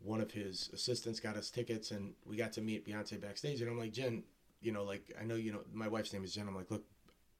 one of his assistants got us tickets and we got to meet Beyonce backstage. And I'm like, Jen, you know, like, I know, you know, my wife's name is Jen. I'm like, look,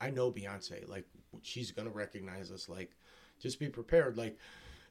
I know Beyonce. Like, she's to recognize us. Like, just be prepared. Like,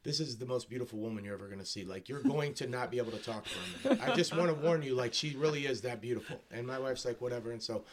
this is the most beautiful woman you're ever to see. Like, you're going to not be able to talk to her. I just want to warn you, like, she really is that beautiful. And my wife's like, whatever. And so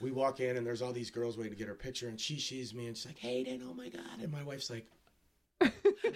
we walk in and there's all these girls waiting to get her picture. And she sees me and she's like, Hayden, oh my God. And my wife's like,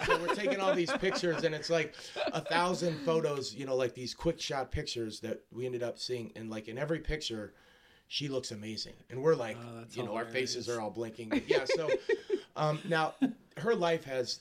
so we're taking all these pictures and it's like a thousand photos you know like these quick shot pictures that we ended up seeing and like in every picture she looks amazing. And we're like Oh, you know our faces are all blinking. Yeah so um now her life has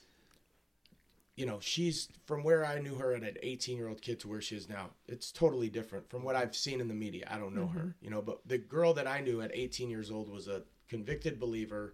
you know she's from where i knew her at an 18 year old kid to where she is now it's totally different from what i've seen in the media. I don't know her you know but the girl that i knew at 18 years old was a convicted believer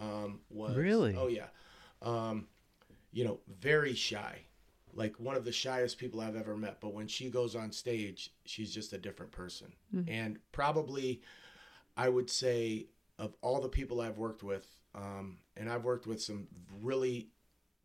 um was Really? oh yeah. Um, you know, very shy, like one of the shyest people I've ever met. But when she goes on stage, she's just a different person. And probably, I would say, of all the people I've worked with, um, and I've worked with some really,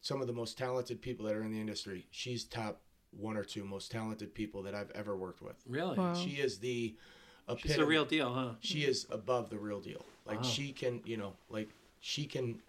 some of the most talented people that are in the industry, she's top one or two most talented people that I've ever worked with. Really? Wow. She is the She's epitome a real deal, huh? she is above the real deal. Like Wow. she can, you know, like she can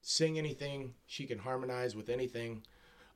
sing anything, she can harmonize with anything.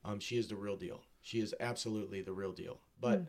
Um, she is the real deal. She is absolutely the real deal. But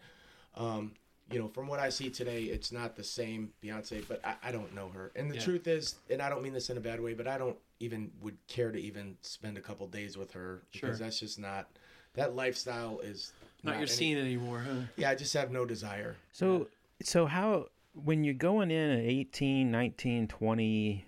um, you know, from what I see today, it's not the same Beyonce, but I, I don't know her. And the Yeah. truth is, and I don't mean this in a bad way, but I don't even would care to even spend a couple days with her because Sure. that's just not that lifestyle is Not your any- scene anymore, huh? Yeah, I just have no desire. So so how when you're going in at 18, 19, 20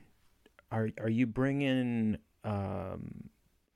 are are you bringing um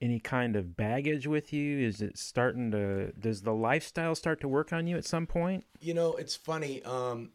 any kind of baggage with you? Is it starting to does the lifestyle start to work on you at some point? You know, it's funny. Um,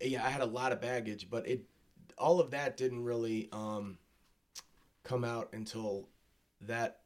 yeah, I had a lot of baggage, but it all of that didn't really um, come out until that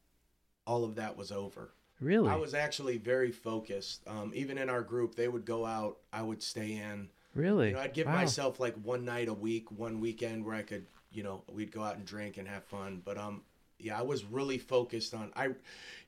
all of that was over. Really? I was actually very focused. Um, even in our group, they would go out, I would stay in. really? You know, I'd give Wow. myself like one night a week, one weekend where I could, you know, we'd go out and drink and have fun. But um, yeah, I was really focused on I,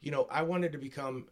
you know, I wanted to become,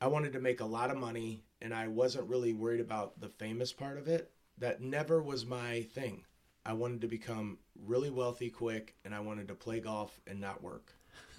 I wanted to make a lot of money, and I wasn't really worried about the famous part of it. That never was my thing. I wanted to become really wealthy quick, and I wanted to play golf and not work.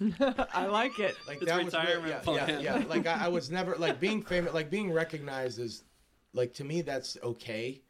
I like it. Like It's that was really- retirement yeah, yeah, yeah. Like I, I was never like being famous, like being recognized is, like to me that's okay.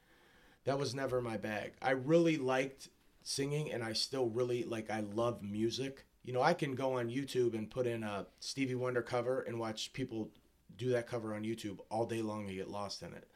That was never my bag. I really liked singing, and I still really like. I love music. You know, I can go on YouTube and put in a Stevie Wonder cover and watch people do that cover on YouTube all day long and get lost in it.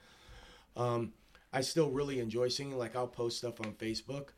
Um, I still really enjoy singing. Like I'll post stuff on Facebook,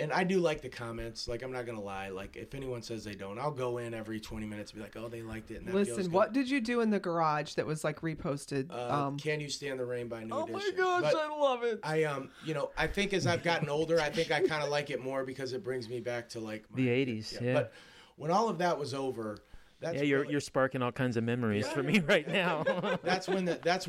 and I do like the comments. Like I'm not gonna lie. Like if anyone says they don't, I'll go in every 20 minutes and be like, "Oh, they liked it." And that feels Listen, good. what did you do in the garage that was like reposted? Uh, um, Can you stand the rain by New oh my gosh, But I love it. I um, you know, I think as I've gotten older, I think I kind of like it more because it brings me back to like my, the 80s, yeah. But when all of that was over, that's yeah, you're really- you're sparking all kinds of memories for me right now. that's when the, that's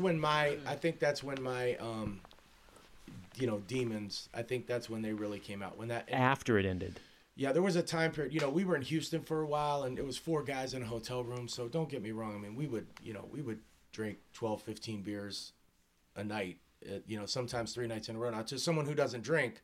when my I think that's when my um, you know, demons. I think that's when they really came out. When that After it ended. Yeah, there was a time period. You know, we were in Houston for a while, and it was four guys in a hotel room. So don't get me wrong. I mean, we would, you know, we would drink 12, 15 beers a night. Uh, you know, sometimes three nights in a row. Now, to someone who doesn't drink,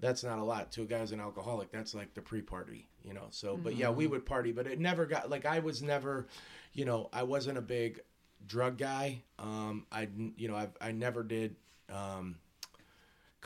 that's not a lot. To a guy who's an alcoholic, that's like the pre-party. You know. So, but yeah, we would party, but it never got like I was never, you know, I wasn't a big drug guy. Um, I, you know, I I never did. Um,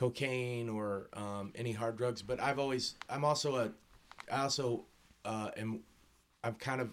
cocaine or um, any hard drugs. But I've always, I'm also a, I also uh, am, I'm kind of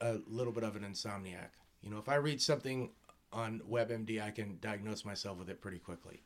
a little bit of an insomniac. You know, if I read something on WebMD, I can diagnose myself with it pretty quickly.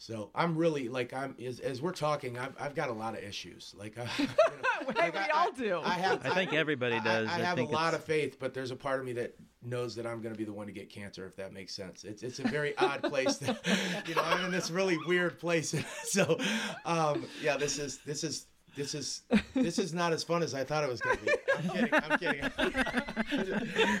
So I'm really like I'm as, as we're talking, I've, I've got a lot of issues. Like, uh, you know, hey, we I- all do. I have. I think everybody does. I, I have think a lot it's- of faith, but there's a part of me that knows that I'm going to be the one to get cancer, if that makes sense. It's it's a very odd place. To, you know, I'm in this really weird place. so, um, yeah, this is this is this is this is not as fun as I thought it was going to be. I'm kidding. I'm kidding.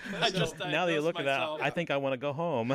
I just now that you look at that. I think I want to go home.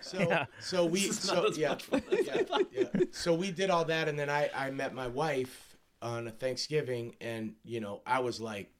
So Yeah. so we This is not so yeah, yeah yeah so we did all that and then I I met my wife on a Thanksgiving and you know I was like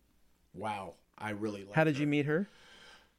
wow I really like How did you meet her?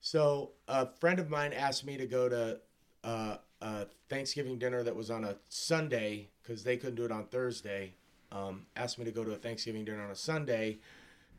So a friend of mine asked me to go to uh, a Thanksgiving dinner that was on a Sunday because they couldn't do it on Thursday. Um, asked me to go to a Thanksgiving dinner on a Sunday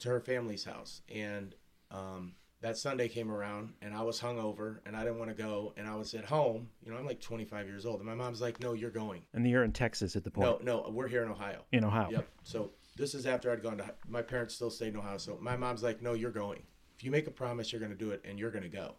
to her family's house, and um, that Sunday came around, and I was hungover, and I didn't want to go, and I was at home. You know, I'm like 25 years old, and my mom's like, "No, you're going." And you're in Texas at the point. No, no, we're here in Ohio. In Ohio. Yep. So this is after I'd gone to my parents still stayed in Ohio. So my mom's like, "No, you're going. If you make a promise, you're going to do it, and you're going to go."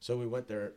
So we went there,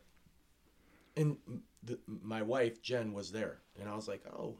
and the, my wife Jen was there, and I was like, "Oh."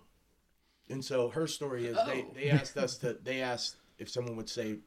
And so her story is they oh. they asked us to they asked if someone would say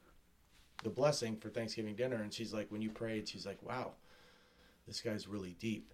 the blessing for Thanksgiving dinner, and she's like, when you prayed, she's like, "Wow, this guy's really deep."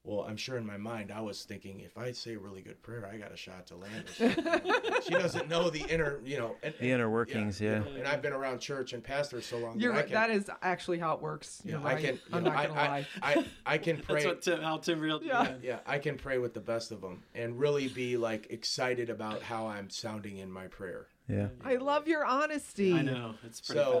Well, I'm sure in my mind I was thinking, if I say a really good prayer, I got a shot to land. this. she doesn't know the inner, you know, and, The inner workings, yeah. And I've been around church and pastors so long. You're that I right. can, that is actually how it works. yeah, You're I can. you I'm know, not gonna I, lie. I, I, I can pray. That's what Tim, how Tim reeled you Yeah. yeah, I can pray with the best of them and really be like excited about how I'm sounding in my prayer. Yeah. I love your honesty. I know. It's pretty So,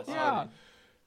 fascinating. Yeah.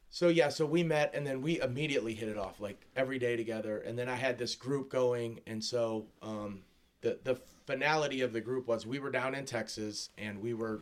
So yeah, so we met and then we immediately hit it off like every day together. And then I had this group going, and so um, the the finality of the group was we were down in Texas and we were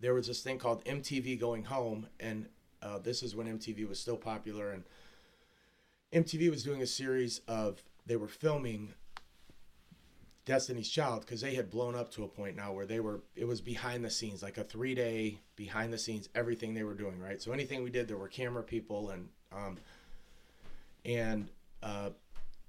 there was this thing called MTV Going Home, and uh, this is when MTV was still popular and MTV was doing a series of they were filming Destiny's Child because they had blown up to a point now where they were it was behind the scenes like a three day behind the scenes everything they were doing right? So anything we did there were camera people and um and uh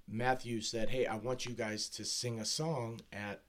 Matthew said hey I want you guys to sing a song at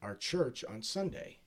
our church on Sunday.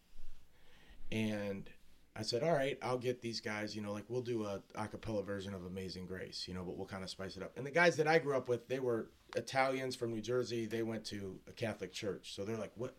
And I said all right I'll get these guys you know like we'll do a acapella version of Amazing Grace you know but we'll kind of spice it up. And the guys that I grew up with they were Italians from New Jersey. They went to a Catholic church, so they're like, "What?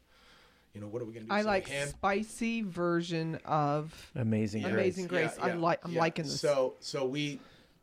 You know, what are we gonna do?" I So like hand- spicy version of Amazing. Grace. Amazing Grace. Yeah, I'm yeah, like I'm yeah. liking this. So so we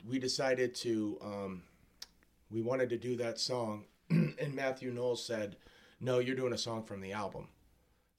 we decided to um, we wanted to do that song, and Matthew Knowles said, "No, you're doing a song from the album."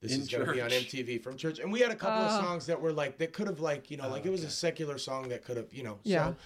This In is going to be on. MTV from church, and we had a couple Oh. of songs that were like that could have like you know like it was a secular song that could have you know. Yeah. So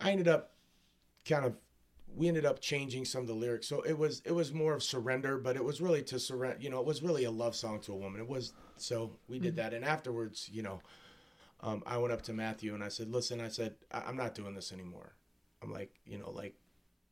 I ended up kind of we ended up changing some of the lyrics, so it was it was more of surrender, but it was really to surrender. You know, it was really a love song to a woman. It was so we did that, and afterwards, you know, um, I went up to Matthew and I said, "Listen," I said, I- "I'm not doing this anymore." I'm like, you know, like,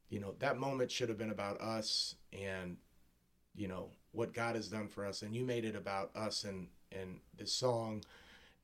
you know, that moment should have been about us and, you know, what God has done for us, and you made it about us and and this song,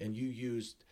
and you used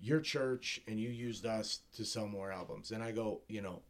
your church and you used us to sell more albums. And I go, you know,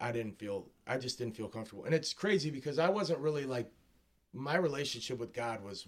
I didn't feel, I just didn't feel comfortable, and it's crazy because I wasn't really like, my relationship with God was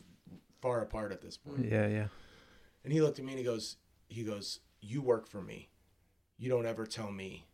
far apart at this point. Yeah, yeah. And he looked at me and he goes, he goes, you work for me. You don't ever tell me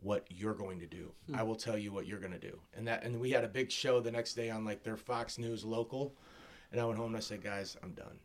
what you're going to do. Hmm. I will tell you what you're going to do. And that, and we had a big show the next day on like their Fox News local. And I went home and I said, guys, I'm done.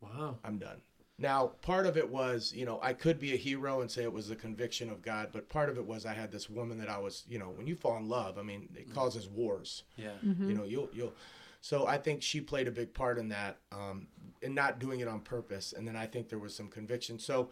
Wow. I'm done. Now, part of it was, you know, I could be a hero and say it was the conviction of God, but part of it was I had this woman that I was, you know, when you fall in love, I mean, it causes wars. Yeah. you know you'll you'll so i think she played a big part in that um and not doing it on purpose. And then i think there was some conviction. So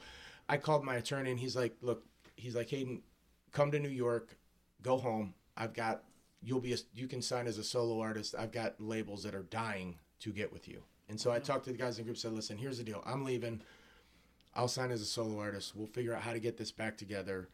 i called my attorney and he's like look he's like hayden come to new york go home. I've got you'll be a, you can sign as a solo artist. I've got labels that are dying to get with you and so i mm-hmm. talked to the guys in the group said listen here's the deal i'm leaving i'll sign as a solo artist we'll figure out how to get this back together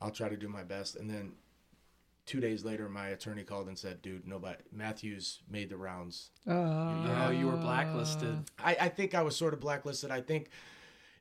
i'll try to do my best and then two days later, my attorney called and said, "Dude, nobody. Matthews made the rounds. Oh. Yeah, you were blacklisted. I, I think I was sort of blacklisted. I think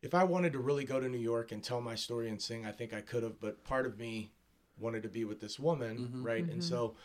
if I wanted to really go to New York and tell my story and sing, I think I could have. But part of me wanted to be with this woman, mm-hmm. right? And mm-hmm. so,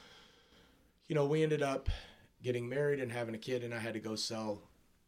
you know, we ended up getting married and having a kid, and I had to go sell.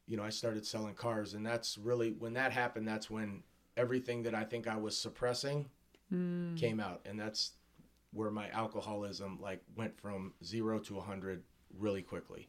You know, I started selling cars, and that's really when that happened. That's when everything that I think I was suppressing hmm. came out, and that's where my alcoholism like went from zero to a hundred really quickly.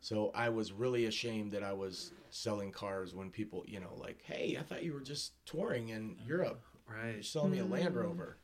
So I was really ashamed that I was selling cars when people, you know, like, hey, I thought you were just touring in Europe. Right you're Right. selling me a Land hmm. Rover.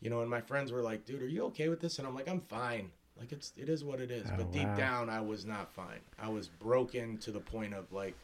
You know, and my friends were like, dude, are you okay with this? And I'm like, I'm fine. Like it's it is what it is. Oh, but deep wow. down I was not fine. I was broken to the point of like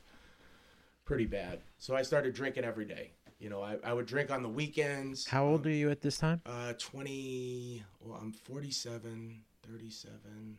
pretty bad. So I started drinking every day. You know, I, I would drink on the weekends. How old are you at this time? Uh, 20, well, I'm 47, 37.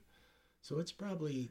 So it's probably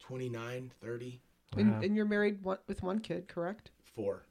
29, 30, And, Wow. and you're married with one kid, correct? 4.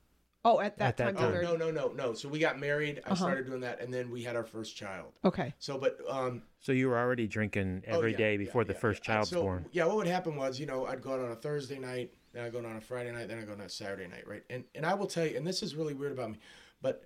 Oh, at that At that time, time. Oh, married. no, no, no, no. So we got married. I Uh-huh. started doing that, and then we had our first child. Okay. So, but um, So you were already drinking oh, every yeah, day yeah, before the yeah, first yeah. child's so, born. Yeah, what would happen was, you know, I'd go out on a Thursday night, then I'd go out on a Friday night, then I'd go out on a Saturday night, right? And and I will tell you, and this is really weird about me, but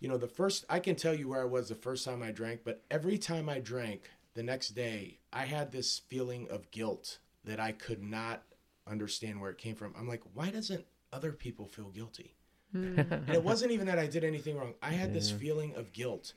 you know, the first I can tell you where I was the first time I drank, but every time I drank the next day, I had this feeling of guilt that I could not understand where it came from. I'm like, why doesn't other people feel guilty? Mm. and it wasn't even that I did anything wrong. I had this feeling of guilt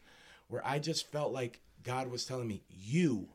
where I just felt like God was telling me, you,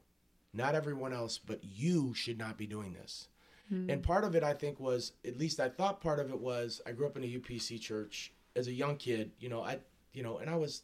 not everyone else, but you should not be doing this. Mm. And part of it, I think, was at least I thought part of it was I grew up in a UPC church as a young kid. You know, I, you know, and I was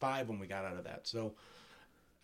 five when we got out of that. So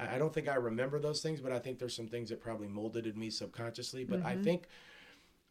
I I don't think I remember those things, but I think there's some things that probably molded in me subconsciously. But I mm-hmm. think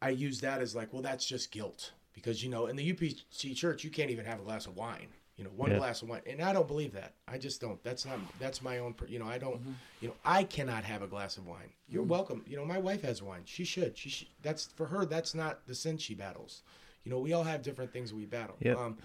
I use that as like, well, that's just guilt because you know, in the UPC church, you can't even have a glass of wine. You know, one Yeah. glass of wine, and I don't believe that. I just don't. That's not. That's my own. You know, I don't. You know, I cannot have a glass of wine. You're welcome. You know, my wife has wine. She should. She should. That's for her. That's not the sin she battles. You know, we all have different things we battle. Yep. Um,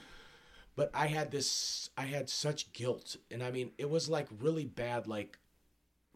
but I had this. I had such guilt, and I mean, it was like really bad. Like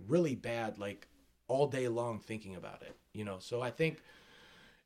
really bad, like all day long thinking about it. You know, so I think.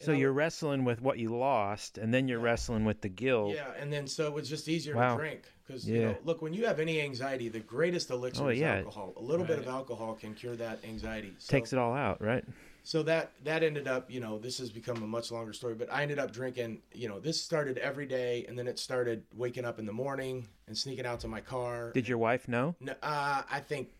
So I you're wrestling with what you lost, and then you're wrestling with the guilt. Yeah, and then so it was just easier Wow. to drink because you know, look, when you have any anxiety, the greatest elixir Oh, is yeah. alcohol. A little bit of alcohol can cure that anxiety. So, Takes it all out, right? so that that ended up, you know, this has become a much longer story. But I ended up drinking. You know, this started every day, and then it started waking up in the morning and sneaking out to my car. Did your wife know? No, uh, I think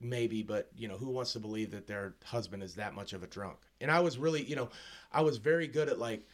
maybe, but you know, who wants to believe that their husband is that much of a drunk? And I was really, you know, I was very good at like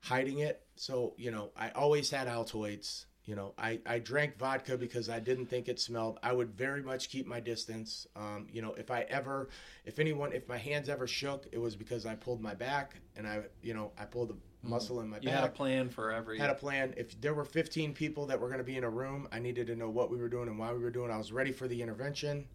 hiding it. So you know, I always had Altoids. You know, I, I drank vodka because I didn't think it smelled. I would very much keep my distance. Um, you know, if I ever, if anyone, if my hands ever shook, it was because I pulled my back and I, you know, I pulled the muscle in my back. You back had a plan for every. had a plan. If there were 15 people that were going to be in a room, I needed to know what we were doing and why we were doing. I was ready for the intervention.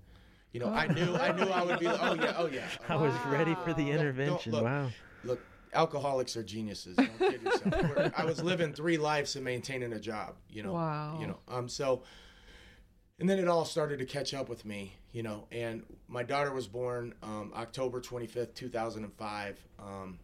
You know, I knew I knew I would be. Oh yeah, oh yeah. I was ready for the Wow. Don't- intervention. look. wow. Look, alcoholics are geniuses. Don't kid yourself. We're- I was living three lives and maintaining a job. You know. Wow. You know. Um. So. And then it all started to catch up with me, you know. And my daughter was born um, October 25th, 2005. Um,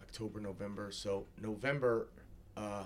October, November. So November, uh,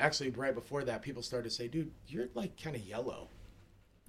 actually right before that, people started to say, "Dude, you're like kind of yellow,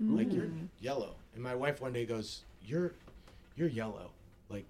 like you're yellow." And my wife one day goes, "You're, you're yellow, like."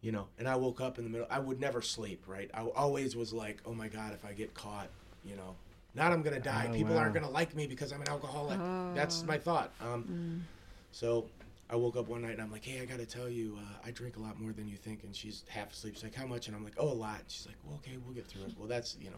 You know, and I woke up in the middle. I would never sleep, right? I always was like, "Oh my god, if I get caught, you know, not I'm gonna die. Oh, People aren't gonna like me because I'm an alcoholic." That's my thought. Um, so I woke up one night and I'm like, hey, I got to tell you, uh, I drink a lot more than you think. And she's half asleep. She's like, how much? And I'm like, oh, a lot. And she's like, well, okay, we'll get through it. Well, that's, you know.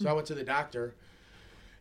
So I went to the doctor,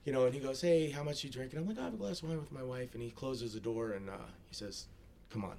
you know, and he goes, hey, how much you drink? And I'm like, I have a glass of wine with my wife. And he closes the door and uh, he says, come on.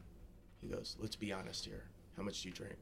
He goes, let's be honest here. How much do you drink?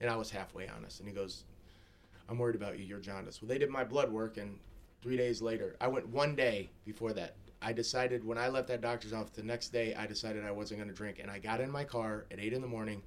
And I was halfway honest. And he goes, I'm worried about you. You're jaundice. Well, they did my blood work, and three days later, I went one day before that. I decided when I left that doctor's office the next day, I decided I wasn't going to drink. And I got in my car at 8 in the morning,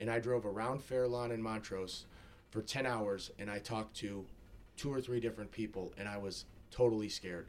and I drove around Fairlawn and Montrose for 10 hours, and I talked to two or three different people, and I was totally scared.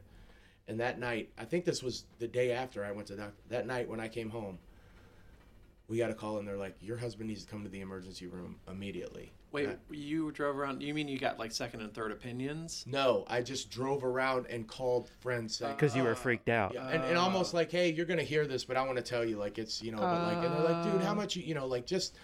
And that night, I think this was the day after I went to doc- that night when I came home. We got a call and they're like, "Your husband needs to come to the emergency room immediately." Wait, And you drove around. You mean you got like second and third opinions? No, I just drove around and called friends saying, Because you were ah. freaked out. yeah, and, and almost ah. like, hey, you're gonna hear this, but I want to tell you, like, it's you know, but like, and they're like, dude, how ah. much you, you know, like, just,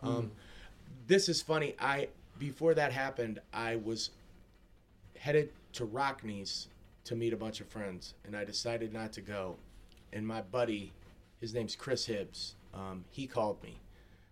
hmm. um, this is funny. I before that happened, I was headed to Rockne's to meet a bunch of friends, and I decided not to go. And my buddy, his name's Chris Hibbs, um, he called me.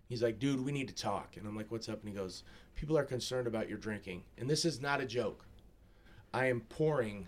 He's like, dude, we need to talk. And I'm like, what's up? And he goes, people are concerned about your drinking. And this is not a joke. I am pouring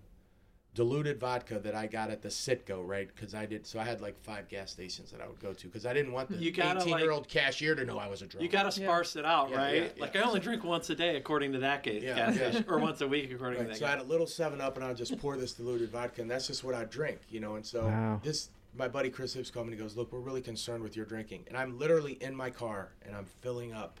diluted vodka that I got at the Citgo, right? Because I did, so I had like five gas stations that I would go to because I didn't want the You gotta, 18 year old cashier to know I was a drunk. You got to sparse it out, Yeah, right? yeah, yeah. Like I only drink once a day, according to that ga- Yeah, gas yeah. station, or once a week, according Right, to that. Case. So I had a little Seven Up, and I would just pour this diluted vodka, and that's just what I drink, you know. And so Wow. this, my buddy Chris Hibbs called me and he goes, "Look, we're really concerned with your drinking," and I'm literally in my car and I'm filling up,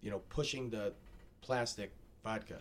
you know, pushing the plastic vodka,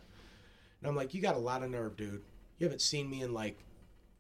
and I'm like, "You got a lot of nerve, dude. You haven't seen me in like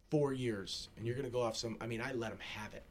four years, and you're gonna go off some." I mean, I let him have it,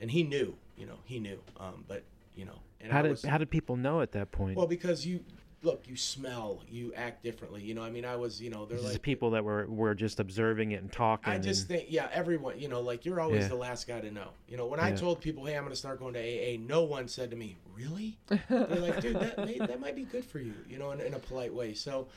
and he knew, you know, he knew, um, but you know, and How I did was, how did people know at that point? well because you look, you smell, you act differently, you know. I mean, I was, you know, they're Just like people that were were just observing it and talking. I just and- think, yeah, everyone, you know, like you're always Yeah. the last guy to know. You know, when I told people, hey, I'm going to start going to AA, no one said to me, really? They're like, dude, that, may, that might be good for you, you know, in, in a polite way. So,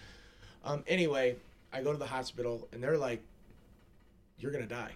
um, anyway, I go to the hospital and they're like, you're going to die.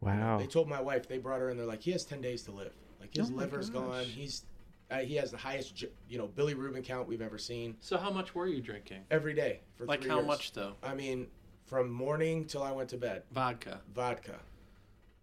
wow. They told my wife, they brought her in, they're like, he has 10 days to live. Like his Oh my liver's gone. He's, uh, he has the highest, you know, bilirubin count we've ever seen So how much were you drinking? every day for Like three how years. much though? I mean, from morning till I went to bed, Vodka. vodka.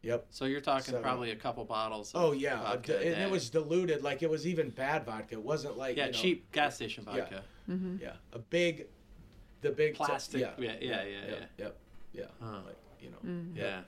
Yep. So you're talking Seven. probably a couple bottles. Of Oh yeah, a vodka di- a and it was diluted. Like it was even bad vodka. It wasn't like yeah, you know, cheap gas station Yeah. vodka. Yeah, a big, the big t- Plastic. yeah, Yeah, yeah, yeah, yeah, yeah. yep, yeah. Huh. Like you know, Mm. Yeah.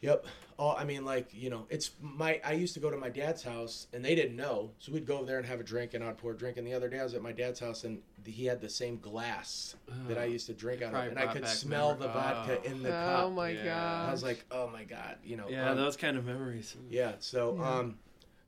Yep. Oh, I mean, like you know, it's my. I used to go to my dad's house, and they didn't know, so we'd go over there and have a drink, and I'd pour a drink. And the other day, I was at my dad's house, and he had the same glass that I used to drink out of, and I could smell memory- the vodka oh. in the oh cup. Oh my Yeah. god! I was like, oh my god, you know. Yeah, um, those kind of memories. yeah. So, um,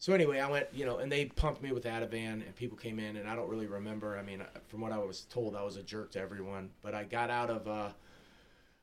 so anyway, I went, you know, and they pumped me with Ativan, and people came in, and I don't really remember. I mean, from what I was told, I was a jerk to everyone. But I got out of, uh,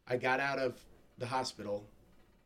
I got out of the hospital.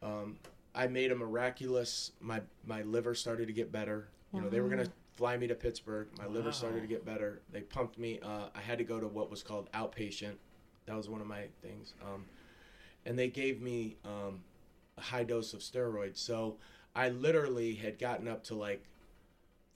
Um, I made a miraculous. My my liver started to get better. You know, they were gonna fly me to Pittsburgh. My liver started to get better. They pumped me. Uh, I had to go to what was called outpatient. That was one of my things. Um, and they gave me um, a high dose of steroids. So I literally had gotten up to like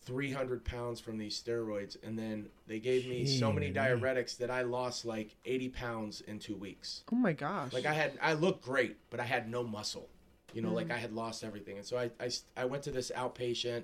300 pounds from these steroids, and then they gave me so many diuretics that I lost like 80 pounds in two weeks. oh my gosh! Like I had, I looked great, but I had no muscle. You know, like I had lost everything, and so I, I, I went to this outpatient,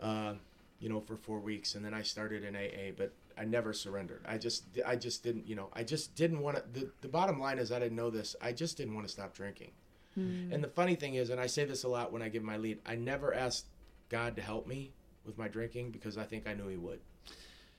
uh, you know, for four weeks, and then I started in AA, but I never surrendered. I just, I just didn't, you know, I just didn't want to. The, the bottom line is, I didn't know this. I just didn't want to stop drinking. Mm. And the funny thing is, and I say this a lot when I give my lead, I never asked God to help me with my drinking because I think I knew He would.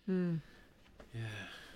Mm. Yeah.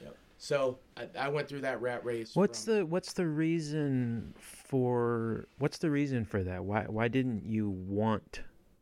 Yep. So I, I went through that rat race. What's from- the what's the reason for what's the reason for that? Why why didn't you want?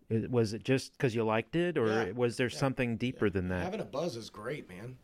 it- Was it just because you liked it, or Yeah, was there yeah, something deeper than that? Having a buzz is great, man.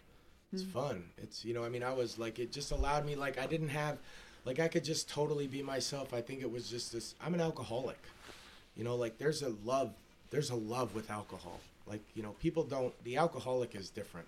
It's mm. fun. It's you know, I mean, I was like, it just allowed me like I didn't have, like I could just totally be myself. I think it was just this. I'm an alcoholic. You know, like there's a love. There's a love with alcohol. Like you know, people don't. The alcoholic is different.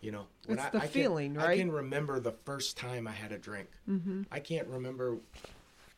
You know, It's the can- feeling, I right? can remember the first time I had a drink. Mm-hmm. I can't remember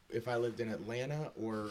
if I lived in Atlanta or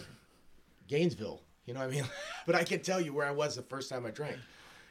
Gainesville. You know what I mean? but I can tell you where I was the first time I drank.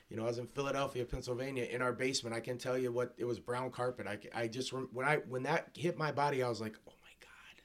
You know, I was in Philadelphia, Pennsylvania, in our basement. I can tell you what it was brown carpet. I, I just when I when that hit my body, I was like, oh my god,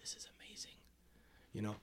this is amazing. You know,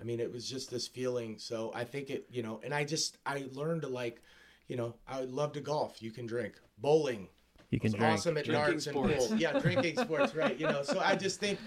I mean, it was just this feeling. So I think it, you know, and I just I learned to like, you know, I love to golf. You can drink bowling. You can drink. awesome at Drinking darts and sports. pool. Yeah, drinking sports, right? You know, so I just think,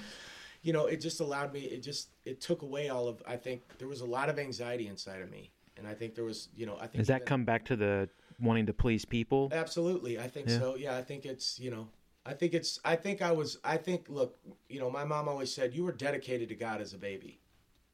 you know, it just allowed me. It just it took away all of. I think there was a lot of anxiety inside of me, and I think there was, you know, I think Does that even- come back to the wanting to please people? Absolutely, I think Yeah. so. Yeah, I think it's you know, I think it's. I think I was. I think look, you know, my mom always said you were dedicated to God as a baby.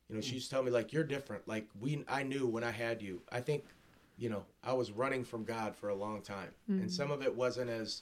You know, she mm. used to tell me like you're different. Like we, I knew when I had you. I think, you know, I was running from God for a long time, and mm. some of it wasn't as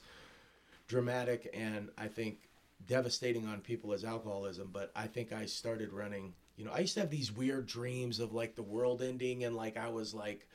dramatic and I think devastating on people as alcoholism. But I think I started running. You know, I used to have these weird dreams of like the world ending and like I was like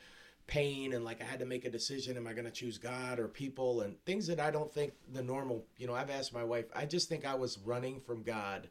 pain and like I had to make a decision. Am I going to choose God or people and things that I don't think the normal, you know, I've asked my wife, I just think I was running from God,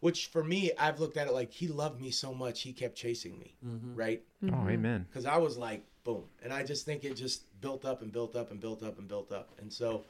which for me, I've looked at it like he loved me so much, he kept chasing me. Right. Oh, amen. Cause I was like, boom. And I just think it just built up and built up and built up and built up. And so,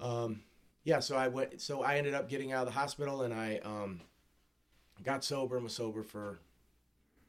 um, yeah, so I went, so I ended up getting out of the hospital and I, um, got sober and was sober for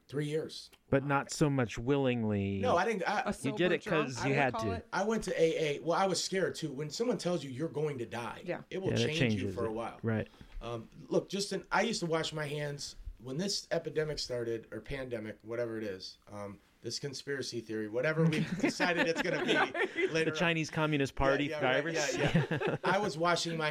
three years. But not so much willingly. No, I didn't. I, A You did it because you had to. it. I went to AA. Well, I was scared too. When someone tells you you're going to die, Yeah. it will yeah, change you for it. a while. Right. Um, look, just in, I used to wash my hands when this epidemic started or pandemic, whatever it is. Um, this conspiracy theory, whatever we decided it's going to be later. The on. Chinese Communist Party yeah, right, virus. yeah, yeah. I was washing my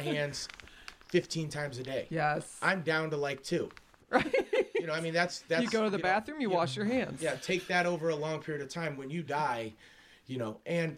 hands 15 times a day. Yes. I'm down to like two. right. You know, I mean, that's that's. you go to the know, bathroom, you wash your hands. yeah take that over a long period of time when you die you know and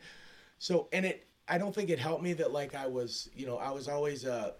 so and it i don't think it helped me that like i was you know i was always a,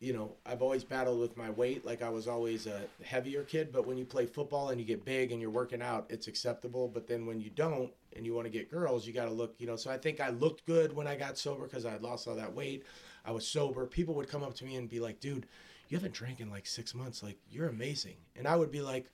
you know i've always battled with my weight like i was always a heavier kid but when you play football and you get big and you're working out it's acceptable but then when you don't and you want to get girls you got to look you know so i think i looked good when i got sober because i lost all that weight i was sober people would come up to me and be like dude you haven't drank in like six months like you're amazing and i would be like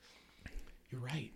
you're right.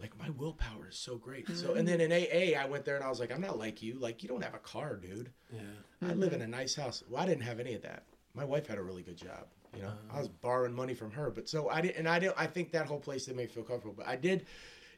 Like my willpower is so great. So and then in AA, I went there and I was like, I'm not like you. Like you don't have a car, dude. Yeah. I live in mm-hmm. a nice house. Well, I didn't have any of that. My wife had a really good job. You know, I was uh-huh. borrowing money from her, but so I didn't. And I didn't. I think that whole place didn't make me feel comfortable. But I did.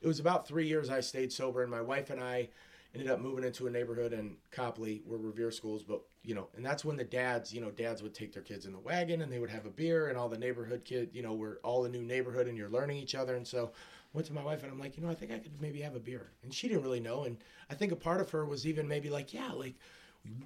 It was about three years I stayed sober, and my wife and I, ended up moving into a neighborhood in Copley where Revere schools, but you know, and that's when the dads, you know, dads would take their kids in the wagon and they would have a beer and all the neighborhood kid, you know, we're all a new neighborhood and you're learning each other. And so went to my wife and I'm like, you know, I think I could maybe have a beer. And she didn't really know. And I think a part of her was even maybe like, yeah, like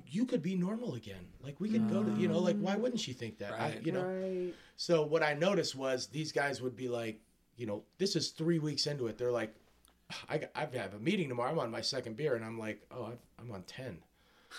you could be normal again. Like we could go to, you know, like why wouldn't she think that? I, you know, Right. so what I noticed was these guys would be like, you know, this is three weeks into it. They're like, I, got- I have a meeting tomorrow. I'm on my second beer, and I'm like, oh, I've, I'm on ten.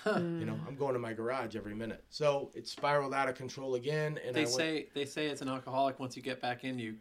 You know, I'm going to my garage every minute. So it spiraled out of control again, and I They went, say they say as an alcoholic, once you get back in, you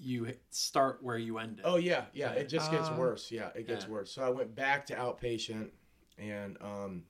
you start where you ended. oh yeah, yeah, it just gets Ah. worse. Yeah, it gets Yeah. worse. So I went back to outpatient, and um,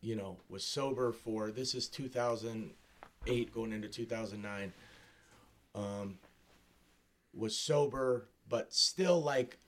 you know, was sober for this is 2008 going into 2009. Um, was sober, but still like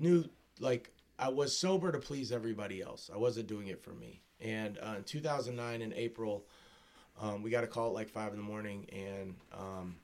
knew like I was sober to please everybody else. I wasn't doing it for me. And uh, in 2009 in April, um, we got a call at like five in the morning, and um,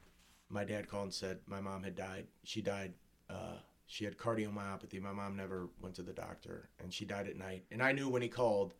my dad called and said my mom had died. She died. Uh, she had cardiomyopathy. My mom never went to the doctor, and she died at night. And I knew when he called.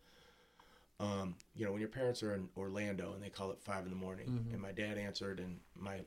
Um, you know, when your parents are in Orlando and they call at five in the morning, and my dad answered, and my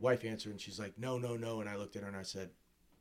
wife answered, and she's like, "No, no, no," and I looked at her and I said,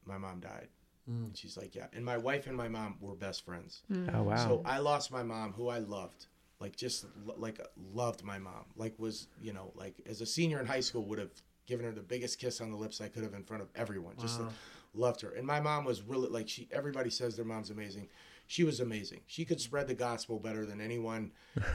"My mom died." And she's like, "Yeah," and my wife and my mom were best friends. Oh wow. So I lost my mom, who I loved, like just like loved my mom, like was you know like as a senior in high school would have given her the biggest kiss on the lips I could have in front of everyone. Just Wow. loved her, and my mom was really like she. Everybody says their mom's amazing. She was amazing. She could spread the gospel better than anyone.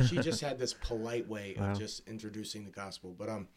She just had this polite way Wow. of just introducing the gospel. But um,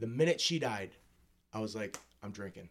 the minute she died, I was like, I'm drinking.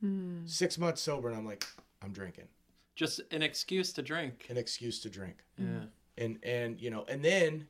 Hmm. Six months sober, and I'm like, I'm drinking. Just an excuse to drink. An excuse to drink Yeah. Hmm. and and you know and then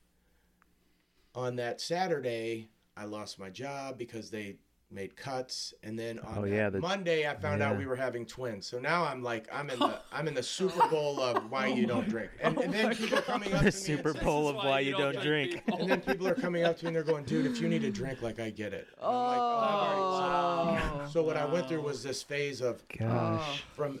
on that saturday i lost my job because they made cuts and then on Oh, yeah, the- monday i found out we were having twins so now i'm like i'm in the i'm in the super bowl of why oh you don't drink and, and then people are coming up to me the and Super Bowl of why you don't drink. people. and then people are coming up to me and they're going dude if you need a drink like i get it And I'm like, oh, Oh. so what i went through was this phase of Gosh. Uh, from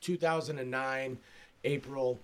2009 april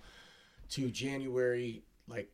to january like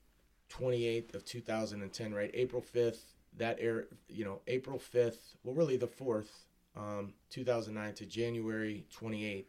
28th of 2010 right april 5th that air you know april 5th well really the 4th um, 2009 to january 28th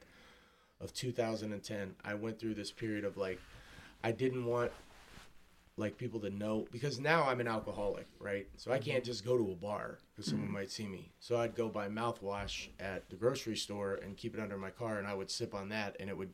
of 2010 i went through this period of like i didn't want like people to know because now i'm an alcoholic right? So i can't mm-hmm. just go to a bar because someone mm-hmm. might see me. So i'd go buy mouthwash at the grocery store and keep it under my car and i would sip on that and it would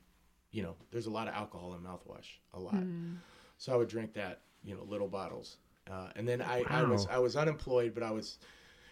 you know there's a lot of alcohol in mouthwash a lot. Mm-hmm. So i would drink that you know little bottles uh, and then I, I was i was unemployed but i was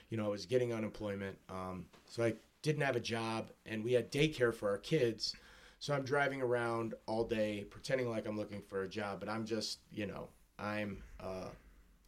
you know i was getting unemployment. Um, so i didn't have a job and we had daycare for our kids. So i'm driving around all day pretending like i'm looking for a job but i'm just you know i'm uh,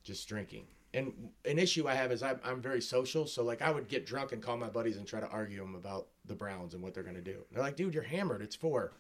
just drinking. And an issue i have is I'm, I'm very social so like i would get drunk and call my buddies and try to argue them about the browns and what they're going to do. They're like dude you're hammered. It's four.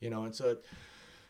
You know and so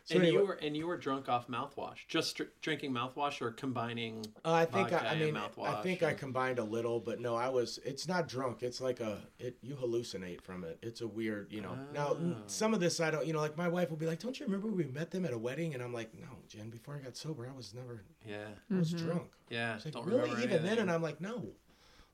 so and anyway- you were and you were drunk off mouthwash. Just dr- drinking mouthwash or combining. Uh, I think vodka I, I and mean I mouthwash think I combined a little, but no, I was. It's not drunk. It's like a it. You hallucinate from it. It's a weird, you know. Now Oh. some of this I don't. You know, like my wife will be like, "Don't you remember we met them at a wedding?" And I'm like, "No, Jen. Before I got sober, I was never. Yeah. I was drunk." Yeah. It's like don't really remember even then, and I'm like, "No."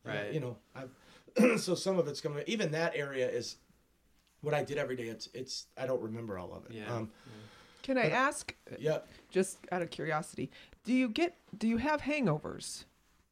Like, Right. You know, I. so some of it's coming. Even that area is what I did every day. It's it's. I don't remember all of it. Yeah. Um. Can I ask, Yeah. just out of curiosity, do you get do you have hangovers?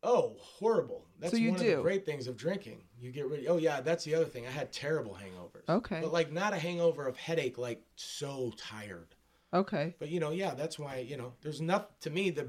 Oh, horrible! That's So you one of do? the great things of drinking. You get rid. Oh yeah, that's the other thing. I had terrible hangovers. Okay. but like not a hangover of headache, like so tired. Okay. But you know, yeah, that's why you know. There's enough to me. The, uh,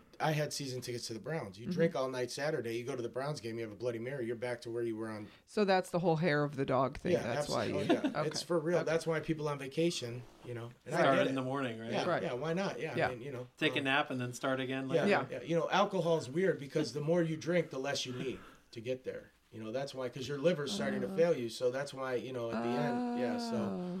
I had season tickets to the Browns. You drink all night Saturday. You go to the Browns game. You have a Bloody Mary. You're back to where you were on. So that's the whole hair of the dog thing. Yeah, that's why you. Oh, yeah. Okay. It's for real. Okay. That's why people on vacation. You know, and I Start in the morning, right? yeah, Right. yeah. Why not? Yeah, Yeah. I mean, you know, Take a um, nap and then start again. Yeah, Later. yeah, Yeah. You know, alcohol is weird because the more you drink, the less you need to get there. You know, that's why because your liver's starting to fail you. So that's why you know at the end, yeah. So,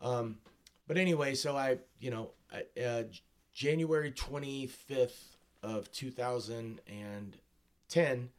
Oh. um, but anyway, so I, you know, I- uh, January twenty fifth of two thousand and ten,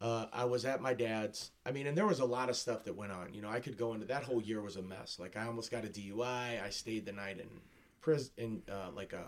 uh, I was at my dad's. I mean, and there was a lot of stuff that went on. You know, I could go into that whole year was a mess. Like I almost got a DUI. I stayed the night in prison, in uh, like a,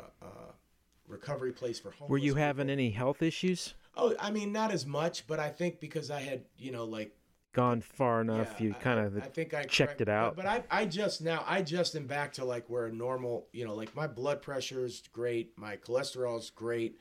recovery place for homeless. Were you people. having any health issues? Oh, I mean, not as much, but I think because I had, you know, like Gone far enough, yeah, you kind of I think I checked it out. But I, I just now, I just am back to like where a normal, you know, like my blood pressure is great, my cholesterol is great,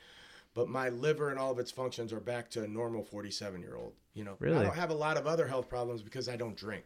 but my liver and all of its functions are back to a normal 47 year old. You know, I don't have a lot of other health problems because I don't drink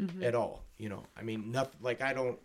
mm-hmm. at all. You know, I mean, nothing. Like I don't,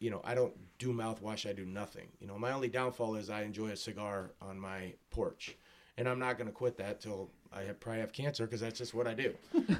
you know, I don't do mouthwash. I do nothing. You know, my only downfall is I enjoy a cigar on my porch, and I'm not going to quit that till I have, probably have cancer because that's just what I do.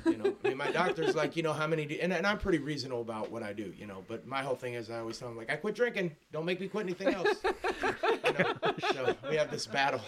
You know, I mean, my doctor's like, you know, how many do, and, and I'm pretty reasonable about what I do. You know, but my whole thing is I always tell them like, I quit drinking. Don't make me quit anything else. you know? So we have this battle.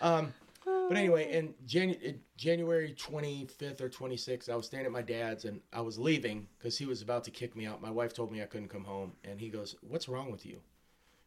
um, but anyway, in Janu- in January 25th or 26th, I was staying at my dad's and I was leaving because he was about to kick me out. My wife told me I couldn't come home. And he goes, What's wrong with you?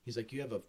He's like, You have a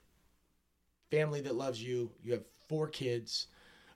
family that loves you, you have four kids,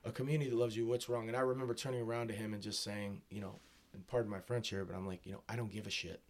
a community that loves you. What's wrong? And I remember turning around to him and just saying, You know, and pardon my French here, but I'm like, You know, I don't give a shit.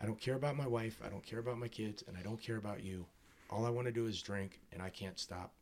I don't care about my wife. I don't care about my kids. And I don't care about you. All I want to do is drink and I can't stop.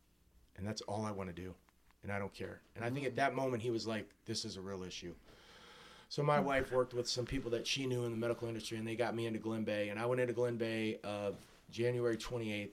And that's all I want to do and I don't care. And I think at that moment he was like, "This is a real issue." So my mm. wife worked with some people that she knew in the medical industry, and they got me into Glenbeigh. And I went into Glenbeigh of January 28th,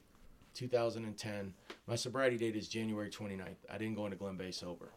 2010. My sobriety date is January 29th. I didn't go into Glenbeigh sober.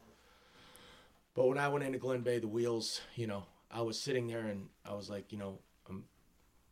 But when I went into Glenbeigh, the wheels, you know, I was sitting there and I was like, you know, I'm,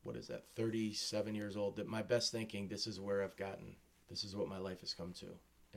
what is that, 37 years old. That my best thinking, this is where I've gotten. This is what my life has come to.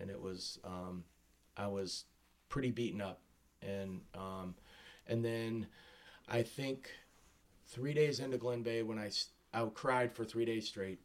And it was, um, I was pretty beaten up, and um, and then I think three days into Glenbeigh when I, I cried for three days straight,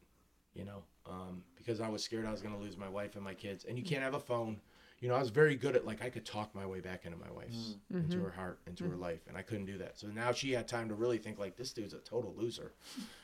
you know, um, because I was scared I was going to lose my wife and my kids, and you can't have a phone. You know, I was very good at like I could talk my way back into my wife's, into her heart, into her life, and I couldn't do that. So now she had time to really think like this dude's a total loser.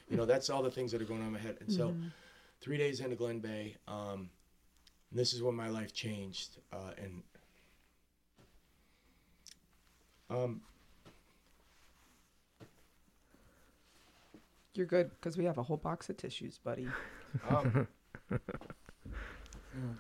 You know, that's all the things that are going on in my head. And so, three days into Glenbeigh, um, this is when my life changed uh, and um, You're good because we have a whole box of tissues, buddy. um,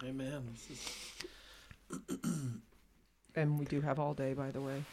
Amen. This is And we do have all day, by the way.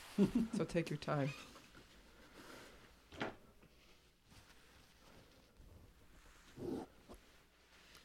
so take your time.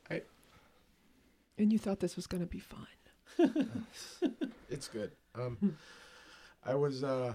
I- And you thought this was going to be fun. it's good. Um, I was uh,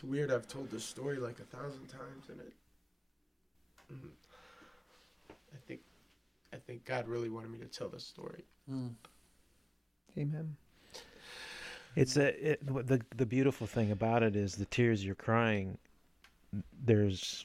It's weird. I've told this story like a thousand times, and it. Mm, I think, I think God really wanted me to tell this story. mm. Amen. It's a it, the the beautiful thing about it is the tears you're crying. There's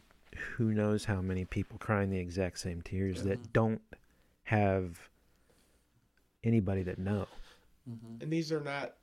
who knows how many people crying the exact same tears Yeah. that don't have anybody that know. Mhm. And these are not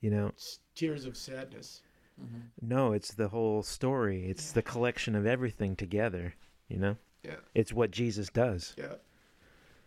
You know, tears of sadness. Mhm. no, it's the whole story. It's the collection of everything together. You know, Yeah, it's what Jesus does. yeah,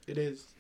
it is.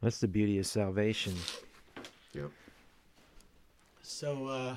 That's the beauty of salvation. Yep. So uh,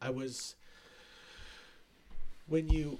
I was when you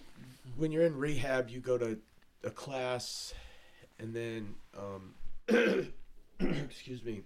when you're in rehab, you go to a class, and then um, excuse me,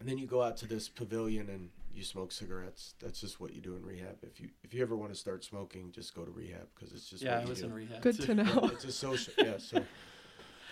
and then you go out to this pavilion and you smoke cigarettes. That's just what you do in rehab. If you if you ever want to start smoking, just go to rehab because it's just Yeah, what I you was do. in rehab. Good too. to know. it's a social yeah so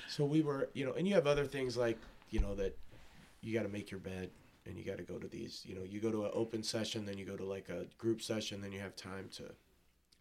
so we were you know and you have other things like you know that you got to make your bed and you got to go to these you know you go to an open session then you go to like a group session then you have time to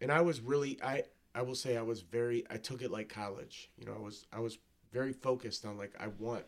and i was really i i will say i was very i took it like college you know i was i was very focused on like i want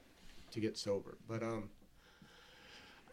to get sober but um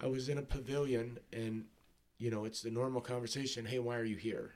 i was in a pavilion and you know it's the normal conversation hey why are you here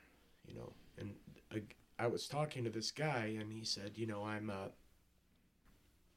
you know and I, I was talking to this guy and he said you know i'm uh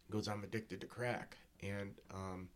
goes, I'm addicted to crack. And um,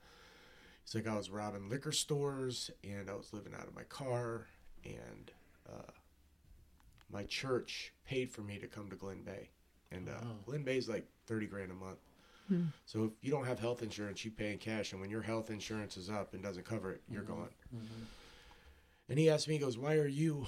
he's like, I was robbing liquor stores and I was living out of my car. And uh, my church paid for me to come to Glenbeigh. And uh, Wow. Glenbeigh's like 30 grand a month. Hmm. So if you don't have health insurance, you pay in cash. And when your health insurance is up and doesn't cover it, you're gone. And he asked me, he goes, "Why are you,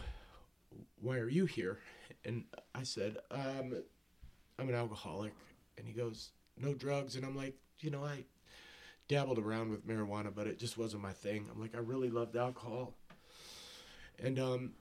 why are you here?" And I said, um, "I'm an alcoholic." And he goes, "No drugs." And I'm like, you know, I dabbled around with marijuana, but it just wasn't my thing. I'm like, I really loved alcohol. And um,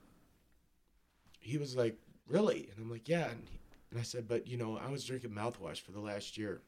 he was like, "Really?" And I'm like, "Yeah." And, he, and I said, "But you know, I was drinking mouthwash for the last year."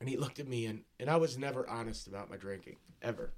And he looked at me, and and I was never honest about my drinking ever.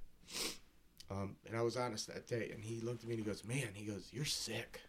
Um, and I was honest that day, and he looked at me and he goes, "Man," he goes, "You're sick."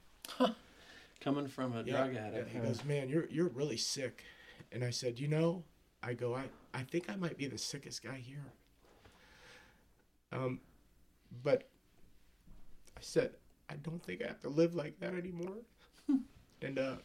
Coming from a Yeah, drug yeah. addict. He huh? goes, "Man, you're you're really sick." And I said, "You know," I go, "I I think I might be the sickest guy here." Um, but I said, "I don't think I have to live like that anymore." and uh,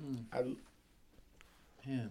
Hmm. I Man.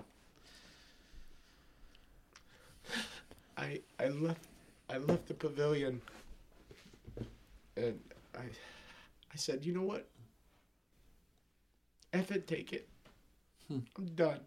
I I left I left the pavilion and I I said, you know what? F it, take it. Hmm. I'm done.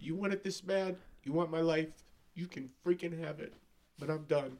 You want it this bad? You want my life? You can freaking have it. But I'm done.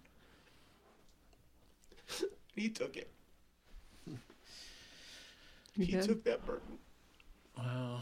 he took it. He did? took that burden. Wow.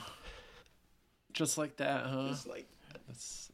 Just like that, huh? Just like That's,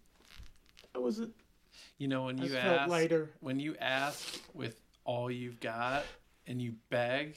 I wasn't you know, when you ask, lighter. when you ask with all you've got and you beg,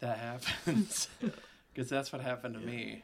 that happens. Because that's what happened to me.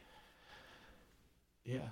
Yeah.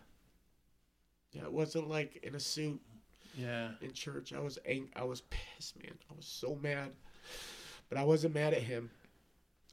Yeah, it wasn't like in a suit Yeah. in church. I was ang- I was pissed, man. I was so mad. But I wasn't mad at him.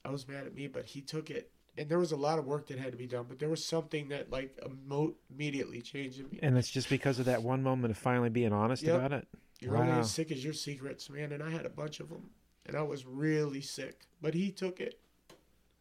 I was mad at me, but he took it. And there was a lot of work that had to be done, but there was something that like emo- immediately changed in me. And it's just because of that one moment of finally being honest Yep. about it. You're only as sick as your secrets, man. And I had a bunch of them, and I was really sick. But he took it,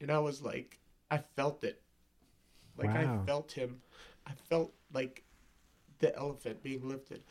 and I was like, I felt it. Like Wow. I felt him. I felt like the elephant being lifted.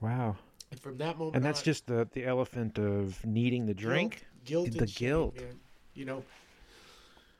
Wow. And from that moment, And that's on- just the the elephant of needing the drink. guilt, guilt The shame, guilt. man. You know,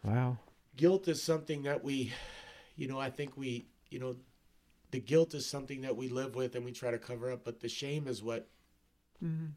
Wow. guilt is something that we, you know, I think we, you know, the guilt is something that we live with and we try to cover up, but the shame is what Mhm.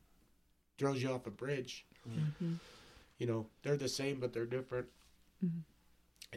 throws you off a bridge. Mhm. You know, they're the same, but they're different. Mhm.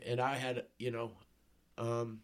And I had, you know, um,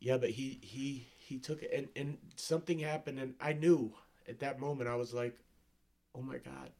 yeah, but he he he took it, and and something happened, and I knew at that moment I was like, oh my god,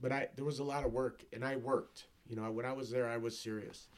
but I there was a lot of work, and I worked. You know, when I was there, I was serious.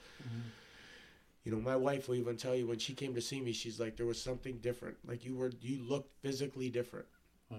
You know, my wife will even tell you when she came to see me, she's like, there was something different. Like you were, you looked physically different. Wow.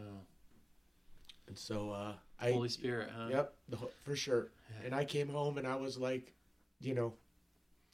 And so uh, I, Holy Spirit, huh? Yep, the, for sure. Yeah. And I came home and I was like, you know,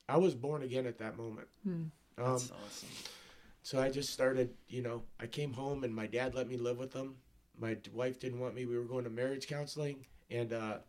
I was born again at that moment. Hmm. Um, That's awesome. so I just started, you know, I came home and my dad let me live with him. My wife didn't want me. We were going to marriage counseling. And, uh,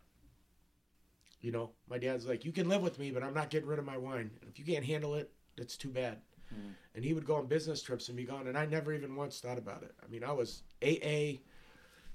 you know, my dad's like, you can live with me, but I'm not getting rid of my wine. And if you can't handle it, that's too bad. Hmm. And he would go on business trips and be gone. And I never even once thought about it. I mean, I was AA,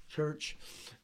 church,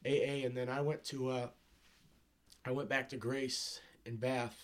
AA, and then I went to, uh, I went back to Grace in Bath.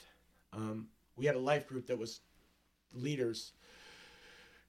Um, we had a life group that was leaders,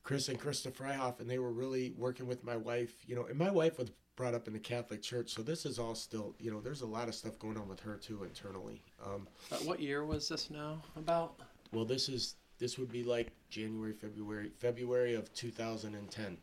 Chris and Krista Freihoff, and they were really working with my wife. You know, and my wife was brought up in the Catholic Church, so this is all still, you know, there's a lot of stuff going on with her too internally. Um, But what year was this now about? well, this is this would be like January, February, February of 2010.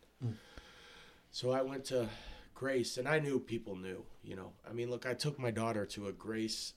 So I went to Grace, and I knew people knew. You know, I mean, look, I took my daughter to a Grace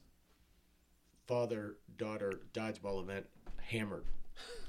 father daughter dodgeball event, hammered,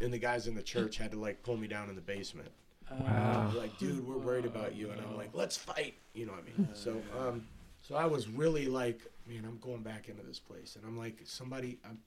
and the guys in the church had to like pull me down in the basement. Wow. Like, dude, we're worried about you, and I'm like, let's fight. You know what I mean? So, um, so I was really like, man, I'm going back into this place, and I'm like, somebody, I'm,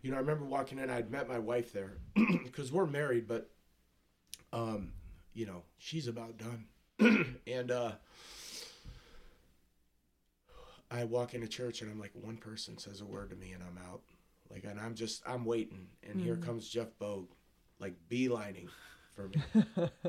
you know, I remember walking in, I'd met my wife there, because we're married, but, um, you know, she's about done, and uh, I walk into church, and I'm like, one person says a word to me, and I'm out, like, and I'm just, I'm waiting, and here comes Jeff Bogue, like beelining for me.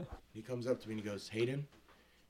he comes up to me and he goes, Hayden,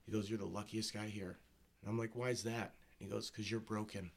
he goes, you're the luckiest guy here. And I'm like, why is that? He goes, because you're broken.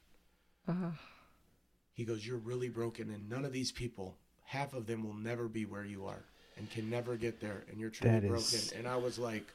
Ah. He goes, you're really broken, and none of these people, half of them will never be where you are and can never get there, and you're truly That broken. is- And I was like,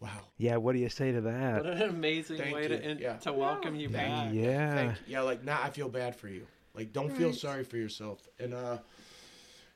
wow. Yeah, what do you say to that? What an amazing Thank way you. to in, Yeah. to welcome you Thank back. Yeah. Thank you. Yeah, like now I feel bad for you. Like don't feel sorry for yourself. And uh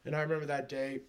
and I remember that day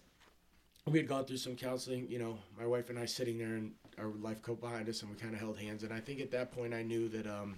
we had gone through some counseling, you know, my wife and I sitting there and our life coach behind us and we kind of held hands and I think at that point I knew that um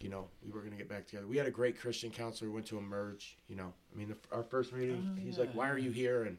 you know, we were going to get back together. We had a great Christian counselor. We went to emerge, you know. I mean, the, our first meeting, Oh, he's like, "Why are you here?" And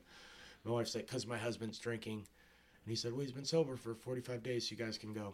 my wife's like, "Cause my husband's drinking." And he said, "Well, he's been sober for 45 days. So you guys can go."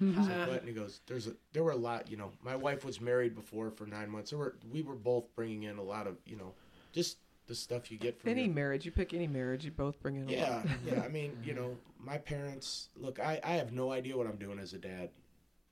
Was like, what? And he goes, "There's a there were a lot, you know. My wife was married before for nine months. There were we were both bringing in a lot of, you know, just the stuff you get from Any your- marriage, you pick any marriage, you both bring in yeah, yeah. I mean, you know, my parents. Look, I I have no idea what I'm doing as a dad,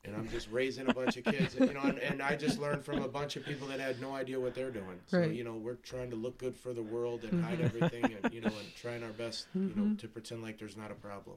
and I'm just raising a bunch of kids, you know, and, and I just learned from a bunch of people that had no idea what they're doing. So Right. you know, we're trying to look good for the world and hide everything, and you know, and trying our best, you know, to pretend like there's not a problem.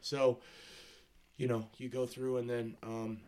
So, you know, you go through and then, um,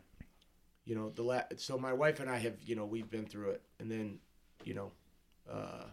you know, the la- so my wife and I have, you know, we've been through it, and then, you know, uh,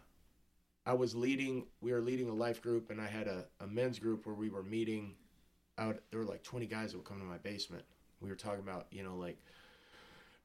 I was leading, we were leading a life group, and I had a, a men's group where we were meeting out. There were like 20 guys that would come to my basement. We were talking about, you know, like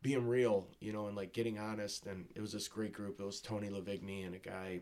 being real, you know, and like getting honest. And it was this great group. It was Tony Lavigny and a guy,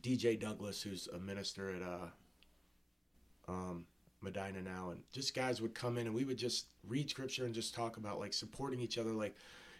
DJ Douglas, who's a minister at uh, um, Medina now. And just guys would come in and we would just read scripture and just talk about like supporting each other. Like,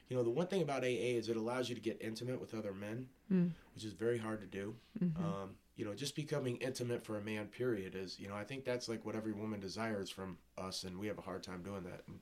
you know, the one thing about AA is it allows you to get intimate with other men, Mm. which is very hard to do. Um, you know, just becoming intimate for a man, period, is, you know, I think that's like what every woman desires from us, and we have a hard time doing that. And,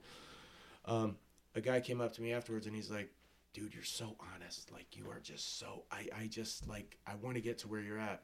um, a guy came up to me afterwards and he's like, dude, you're so honest. Like, you are just so, I, I just, like, I want to get to where you're at.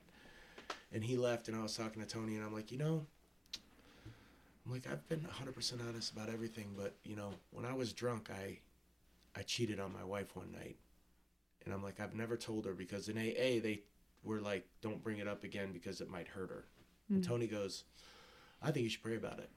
And he left, and I was talking to Tony, and I'm like, you know, I'm like, I've been 100% honest about everything, but, you know, when I was drunk, I, I cheated on my wife one night. And I'm like, I've never told her because in AA, they were like, don't bring it up again because it might hurt her. And hmm. Tony goes, I think you should pray about it.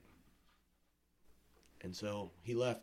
And so he left.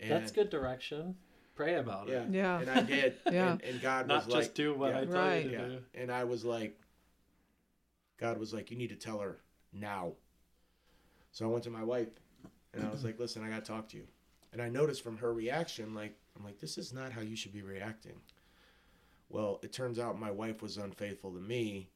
And, That's good direction. Pray about Yeah. it. Yeah. And I did. Yeah. And, and God Not was just like, do what yeah, I tell Right. you to yeah. do. And I was like, God was like, you need to tell her now. So I went to my wife and I was like, listen, I got to talk to you. And I noticed from her reaction, like, I'm like, this is not how you should be reacting. Well, it turns out my wife was unfaithful to me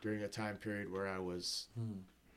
during a time period where I was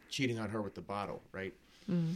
cheating on her with the bottle, right? Mm.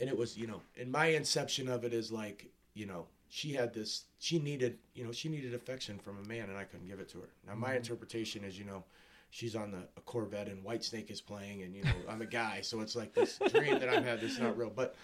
and it was you know and my inception of it is like you know she had this she needed you know she needed affection from a man and i couldn't give it to her now my interpretation is you know she's on the a corvette and Whitesnake is playing and you know i'm a guy so it's like this dream that i've had that's not real but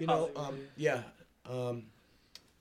you know um yeah um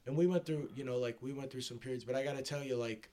and we went through you know like we went through some periods but i gotta tell you like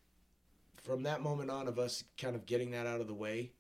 from that moment on of us kind of getting that out of the way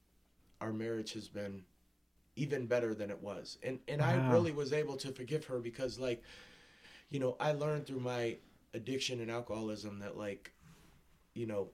our marriage has been even better than it was. And and i really was able to forgive her because like you know i learned through my addiction and alcoholism that like you know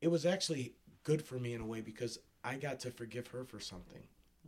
it was actually good for me in a way because i got to forgive her for something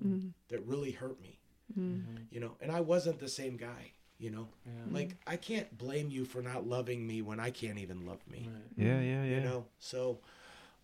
Mm. that really hurt me Mm. you know and i wasn't the same guy you know Yeah. like i can't blame you for not loving me when i can't even love me Right. Yeah, yeah, yeah. you know so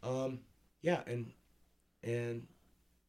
um yeah and and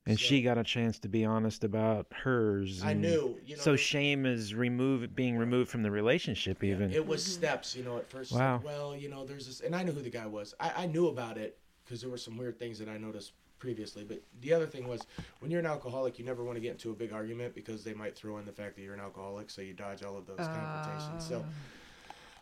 and so- she got a chance to be honest about hers. i knew you know So shame is removed, being removed from the relationship, Yeah, even. it was steps, you know. At first, Wow. like, well, you know, there's this, and I knew who the guy was. I, I knew about it because there were some weird things that I noticed previously. But the other thing was, when you're an alcoholic, you never want to get into a big argument because they might throw in the fact that you're an alcoholic, so you dodge all of those confrontations. So,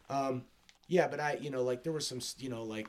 um, yeah, but I, you know, like there was some, you know, like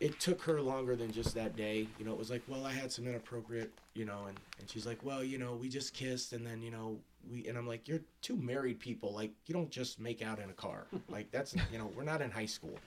it took her longer than just that day. You know, it was like, well, I had some inappropriate, you know, and, and she's like, well, you know, we just kissed and then, you know, we, and I'm like, you're two married people. Like, you don't just make out in a car. Like, that's, you know, we're not in high school.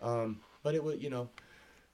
Um, but it was, you know,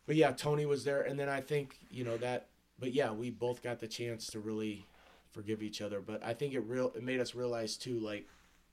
but yeah, Tony was there. And then I think, you know, that, but yeah, we both got the chance to really forgive each other. But I think it real, it made us realize too, like,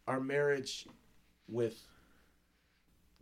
our marriage with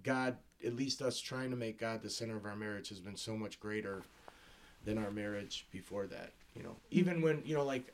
God at least us trying to make God the center of our marriage has been so much greater than our marriage before that. You know, even when you know, like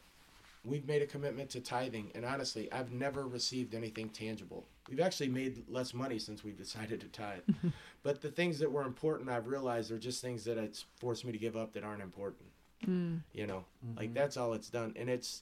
we've made a commitment to tithing, and honestly, I've never received anything tangible. We've actually made less money since we've decided to tithe. but the things that were important, I've realized, are just things that it's forced me to give up that aren't important. Hmm. You know, mm-hmm. like that's all it's done, and it's,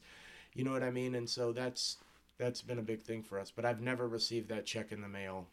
you know what I mean. And so that's that's been a big thing for us. But I've never received that check in the mail.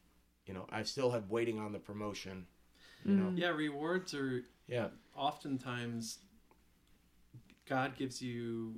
You know, I still have waiting on the promotion. You know, hmm. Yeah, rewards are yeah, oftentimes God gives you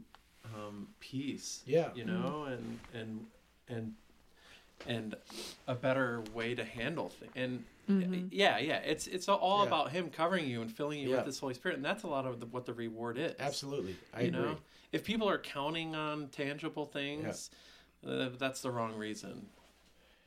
um, peace. Yeah. You know, and and and and a better way to handle things. And yeah, yeah, it's it's all Yeah. about Him covering you and filling you Yeah. with His Holy Spirit, and that's a lot of the, what the reward is. absolutely. I you agree. know, if people are counting on tangible things, uh, that's the wrong reason.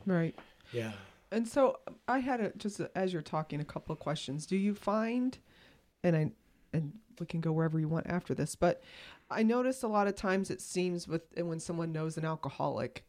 Right. Yeah. And so I had a, just as you're talking a couple of questions. Do you find, and I, and we can go wherever you want after this, but I notice a lot of times it seems with when someone knows an alcoholic,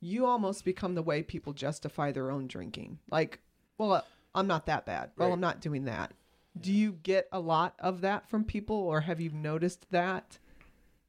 you almost become the way people justify their own drinking. Like, well, I'm not that bad. Well, Right. I'm not doing that. Do you get a lot of that from people, or have you noticed that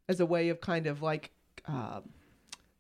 as a way of kind of like uh,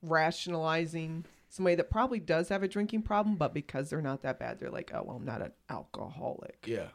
rationalizing somebody that probably does have a drinking problem, but because they're not that bad, they're like, oh, well, I'm not an alcoholic. Yeah.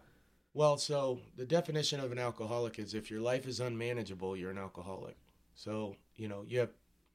Well, so the definition of an alcoholic is if your life is unmanageable, you're an alcoholic. So, you know, you have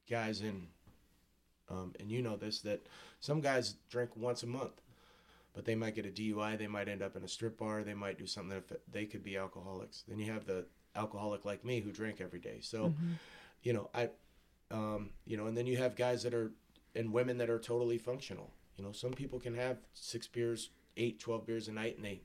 guys in, um, and you know this, that some guys drink once a month, but they might get a DUI, they might end up in a strip bar, they might do something that they could be alcoholics. Then you have the alcoholic like me who drink every day. So, you know, I, um, you know, and then you have guys that are, and women that are totally functional. You know, some people can have six beers, eight, 12 beers a night and they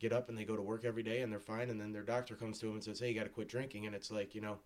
get up and they go to work every day and they're fine. And then their doctor comes to them and says, Hey, you got to quit drinking. And it's like, you know,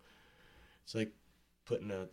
it's like putting a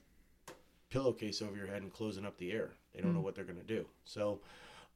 pillowcase over your head and closing up the air. They don't know what they're going to do. So,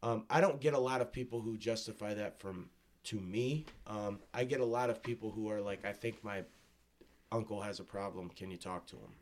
um, I don't get a lot of people who justify that from to me. Um, I get a lot of people who are like, I think my uncle has a problem. Can you talk to him?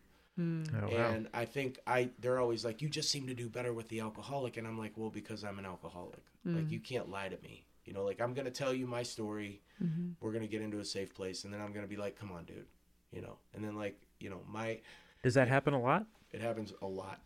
Oh, wow. And I think I they're always like, you just seem to do better with the alcoholic, and I'm like, well, because I'm an alcoholic. Like you can't lie to me. You know, like I'm gonna tell you my story. Mm-hmm. We're gonna get into a safe place, and then I'm gonna be like, come on, dude. You know, and then like you know, my Does that happen a lot? it happens a lot,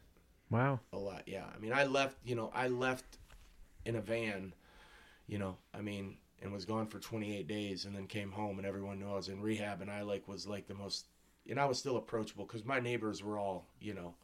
Wow. a lot. Yeah, I mean, I left. You know, I left in a van. You know, I mean, and was gone for 28 days, and then came home, and everyone knew I was in rehab, and I like was like the most and I was still approachable because my neighbors were all, you know,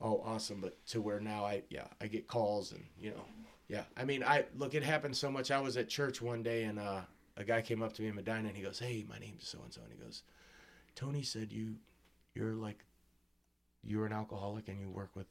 all awesome. But to where now I, yeah, I get calls and you know, yeah. I mean, I look, it happened so much. I was at church one day and uh, a guy came up to me in Medina and he goes, "Hey, my name's so and so," and he goes, "Tony said you, you're like, you're an alcoholic and you work with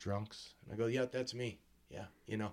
drunks." And I go, "Yeah, that's me. Yeah, you know."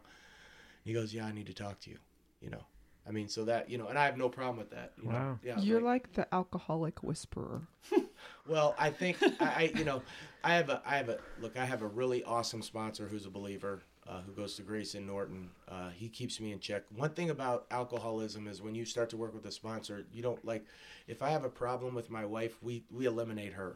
He goes, "Yeah, I need to talk to you." You know. I mean, so that you know, and I have no problem with that. You know? Wow. Yeah, You're like the alcoholic whisperer. well, I think I, I, you know, I have a, I have a look. I have a really awesome sponsor who's a believer, uh, who goes to Grace in Norton. Uh, he keeps me in check. One thing about alcoholism is when you start to work with a sponsor, you don't like. If I have a problem with my wife, we we eliminate her.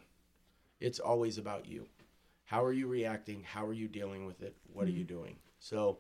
It's always about you. How are you reacting? How are you dealing with it? What are you doing? So.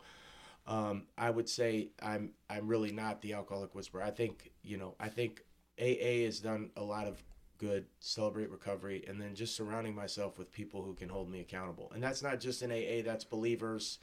Um, I would say I'm I'm really not the alcoholic whisperer. I think you know I think AA has done a lot of good. Celebrate recovery, and then just surrounding myself with people who can hold me accountable. And that's not just in AA. That's believers.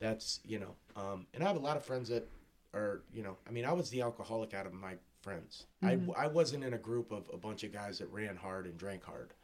That's you know. Um, and I have a lot of friends that are you know. I mean, I was the alcoholic out of my friends. I I wasn't in a group of a bunch of guys that ran hard and drank hard.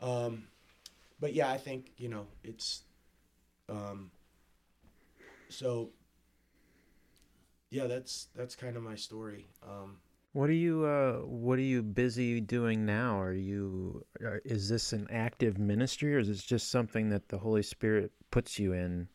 Um, but yeah, I think you know it's. Um, so yeah that's that's kind of my story um What are you uh what are you busy doing now? Are you are, is this an active ministry or is this just something that the Holy Spirit puts you in?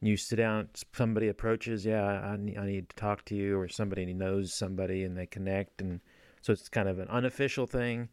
You sit down, somebody approaches, yeah, I need, I need to talk to you, or somebody knows somebody and they connect, and so it's kind of an unofficial thing.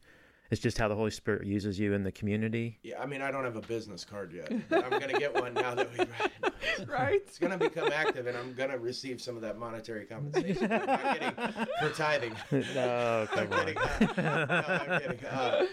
It's just how the Holy Spirit uses you in the community. yeah i mean i don't have a business card yet but i'm gonna get one now that we right? it's gonna become active and i'm gonna receive some of that monetary compensation i'm not kidding for tithing No, i'm kidding uh, no, i'm kidding uh,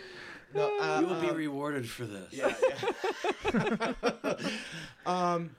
no, uh, You will be um, rewarded for this. yeah, yeah. um,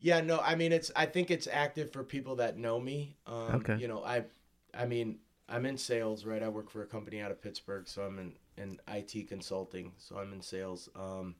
Yeah, no, I mean it's. I think it's active for people that know me. Um, Okay. You know, I, I mean, I'm in sales, right? I work for a company out of Pittsburgh, so I'm in in IT consulting, so I'm in sales. Um,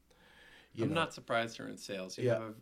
you I'm know, not surprised you're in sales. You Yeah. have a,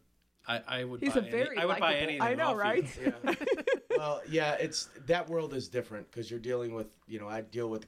I, I would He's buy a very any, I would buy likable- anything I know, right? Yeah. well, yeah, it's that world is different because you're dealing with, you know, I deal with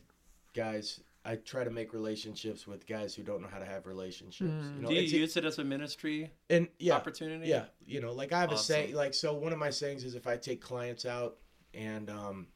guys. I try to make relationships with guys who don't know how to have relationships. You know, Do you it's- use it as a ministry and yeah, opportunity? Yeah, you know, like I have a Awesome. say, like so. One of my sayings is if I take clients out, and um,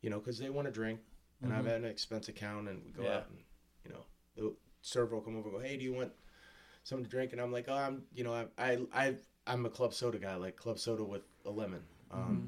you know, because they want to drink, and I've had an expense account, and we go Mm-hmm. Yeah. out, and you know, the server will come over, and go, hey, do you want something to drink? And I'm like, oh, I'm, you know, I, I, I I'm a club soda guy, like club soda with a lemon. Um, Mm-hmm.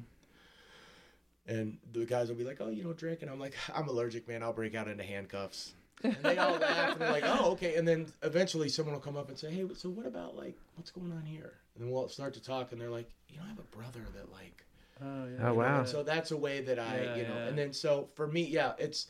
And the guys will be like, "Oh, you don't drink," and I'm like, "I'm allergic, man. I'll break out into handcuffs." And they all laugh and they're like, "Oh, okay." And then eventually someone will come up and say, "Hey, so what about like what's going on here?" And then we'll start to talk, and they're like, "You know, I have a brother that like." Oh, yeah. Oh wow. and so that's a way that I, Yeah, you know, yeah. and then so for me, yeah, it's,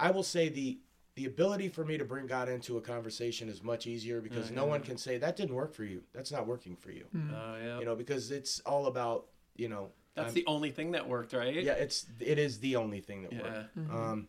I will say the the ability for me to bring God into a conversation is much easier because no one can say that didn't work for you. That's not working for you. Mm. Oh, yeah. You know, because it's all about you know. That's I'm- the only thing that worked, right? yeah, it's it is the only thing that Yeah. worked. Um,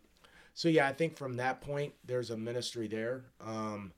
so yeah, I think from that point, there's a ministry there, um,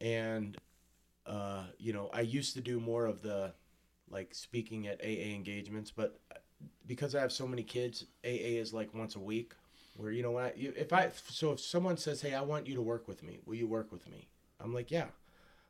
and uh, you know, I used to do more of the like speaking at AA engagements, but because I have so many kids, AA is like once a week. Where you know when I if I so if someone says, "Hey, I want you to work with me. Will you work with me?" I'm like, "Yeah."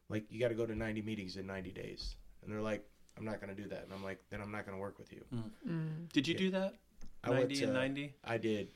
Like you got to go to 90 meetings in 90 days, and they're like, "I'm not going to do that," and I'm like, "Then I'm not going to work with you." Did you do that? I went 90 and 90? I did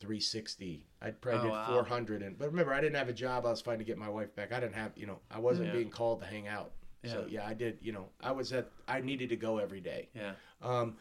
360. I probably Oh, did wow. 400. And but remember, I didn't have a job. I was fighting to get my wife back. I didn't have, you know, I wasn't Yeah. being called to hang out. So Yeah. yeah, I did. You know, I was at. I needed to go every day. Yeah. Um,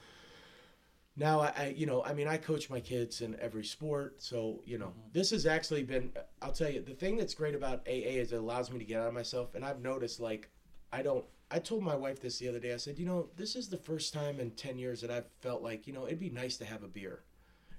now I, I, you know, I mean, I coach my kids in every sport. So you know, Mm-hmm. this has actually been. I'll tell you, the thing that's great about AA is it allows me to get out of myself. And I've noticed, like, I don't. I told my wife this the other day. I said, you know, this is the first time in 10 years that I've felt like, you know, it'd be nice to have a beer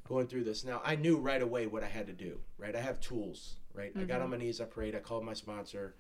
going through this. Now, I knew right away what I had to do, right? I have tools, right? I got on mm-hmm. my knees, I prayed, I called my sponsor.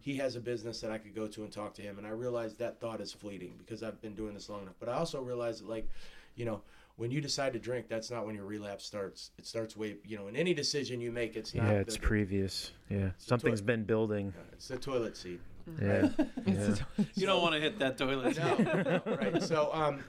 He has a business that I could go to and talk to him. And I realized that thought is fleeting because I've been doing this long enough. But I also realized that, like, you know, when you decide to drink, that's not when your relapse starts. It starts way, you know, in any decision you make, it's not. Yeah, it's the, previous. Yeah, something's been building. It's the toilet seat. Yeah, yeah. You don't want to hit that toilet. no, no, right. So, um,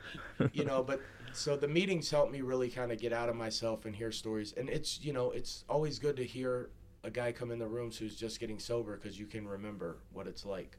you know, but so the meetings help me really kind of get out of myself and hear stories. And it's, you know, it's always good to hear a guy come in the rooms who's just getting sober because you can remember what it's like.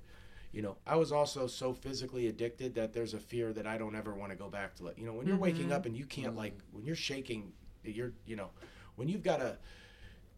You know, I was also so physically addicted that there's a fear that I don't ever want to go back to it. You know, when you're waking up and you can't like when you're shaking, you're, you know, when you've got to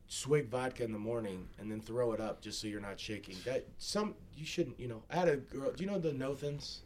swig vodka in the morning and then throw it up just so you're not shaking. That some you shouldn't. You know, I had a girl. Do you know the Nothans?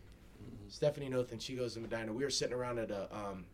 Stephanie Nothan. She goes to Medina. We were sitting around at a um,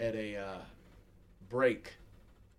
at a uh, break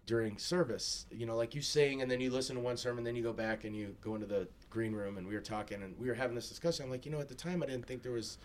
during service. You know, like you sing and then you listen to one sermon, then you go back and you go into the green room and we were talking and we were having this discussion. I'm like, you know, at the time I didn't think there was,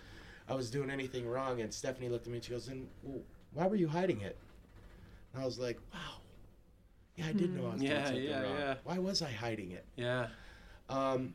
I was doing anything wrong. And Stephanie looked at me and she goes, "And well, why were you hiding it?" And I was like, "Wow, I did know I was doing Yeah, something yeah, wrong. yeah. Why was I hiding it?" Yeah. Um,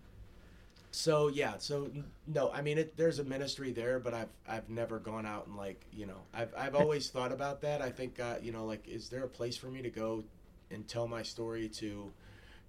so yeah, so no, I mean, it, there's a ministry there, but I've I've never gone out and like you know I've I've always thought about that. I think uh, you know like is there a place for me to go and tell my story to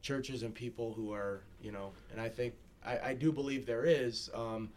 churches and people who are you know and I think I, I do believe there is. Um,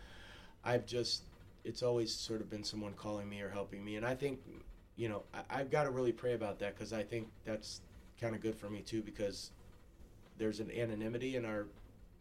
I've just it's always sort of been someone calling me or helping me, and I think you know I, I've got to really pray about that because I think that's kind of good for me too because there's an anonymity in our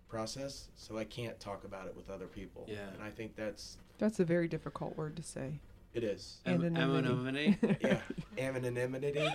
process, so I can't talk about it with other people. Yeah. And I think that's That's a very difficult word to say. it is. Am- Anonymity. Anonymity. Yeah. anonymity.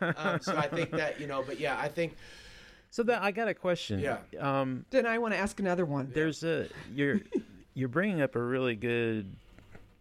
um, so I think that, you know, but yeah, I think So that I got a question. Yeah. Um, Then I want to ask another one. there's a you're you're bringing up a really good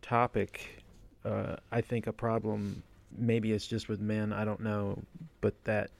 topic. Uh, I think a problem. Maybe it's just with men. I don't know, but that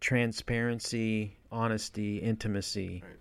transparency, honesty, intimacy Right.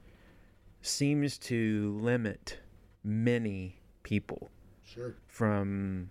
seems to limit many people sure. from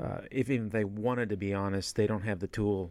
uh, if even they wanted to be honest, they don't have the tool.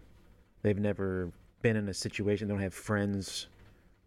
They've never been in a situation. They don't have friends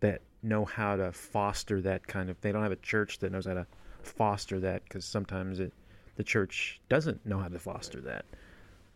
that know how to foster that kind of. They don't have a church that knows how to foster that because sometimes it, the church doesn't know how to foster that.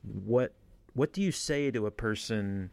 What what do you say to a person,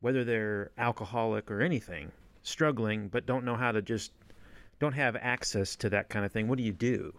whether they're alcoholic or anything, struggling but don't know how to just don't have access to that kind of thing? What do you do?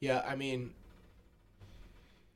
Yeah, I mean,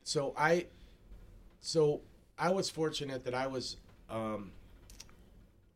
so I, so I was fortunate that I was, um,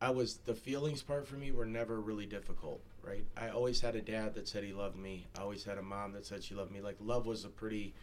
I was the feelings part for me were never really difficult, right? I always had a dad that said he loved me. I always had a mom that said she loved me. Like love was a pretty,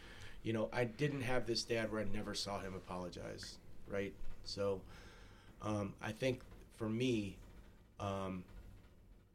you know, I didn't have this dad where I never saw him apologize, right? So, um, I think for me, um,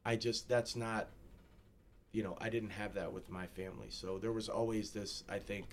I just that's not you know, I didn't have that with my family. So there was always this, I think,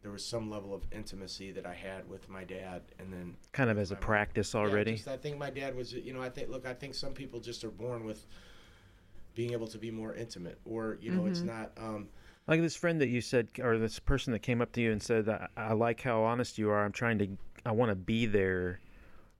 there was some level of intimacy that I had with my dad. And then, Kind of as a mom. practice Yeah, already. just, I think my dad was, you know, I think, look, I think some people just are born with being able to be more intimate or, you know, it's not, um, Like this friend that you said, or this person that came up to you and said, I, I like how honest you are. I'm trying to, I want to be there.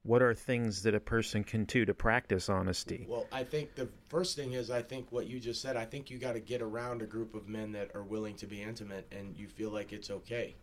What are things that a person can do to practice honesty? Well, I think the first thing is I think what you just said. I think you got to get around a group of men that are willing to be intimate, and you feel like it's okay.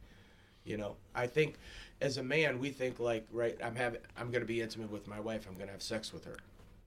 You know, I think as a man, we think like, right, I'm having, I'm going to be intimate with my wife. I'm going to have sex with her.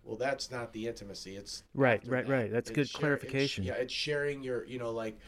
Well, that's not the intimacy. It's Right, right, that. right. That's It's good share- clarification. It's, yeah, it's sharing your, you know, like,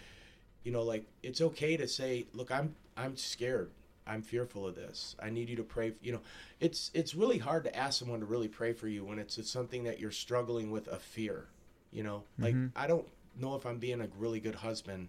you know, like it's okay to say, look, I'm, I'm scared. I'm fearful of this. I need you to pray. You know, it's it's really hard to ask someone to really pray for you when it's, it's something that you're struggling with a fear. You know, like mm-hmm. I don't know if I'm being a really good husband.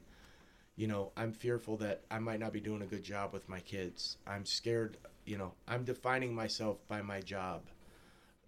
You know, I'm fearful that I might not be doing a good job with my kids. I'm scared. You know, I'm defining myself by my job.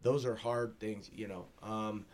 Those are hard things. You know. Um,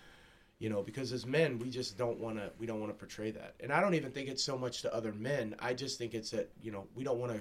you know because as men we just don't want to we don't want to portray that and i don't even think it's so much to other men i just think it's that you know we don't want to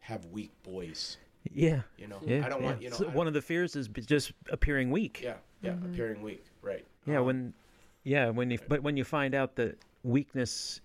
have weak boys Yeah. you know Yeah. i don't yeah. want you know So one of the fears is just appearing weak. yeah yeah appearing weak right Yeah, Um, when yeah, when you but when you find out that weakness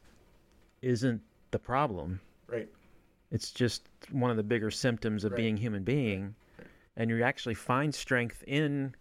isn't the problem, right it's just one of the bigger symptoms of Right. being human being and you actually find strength in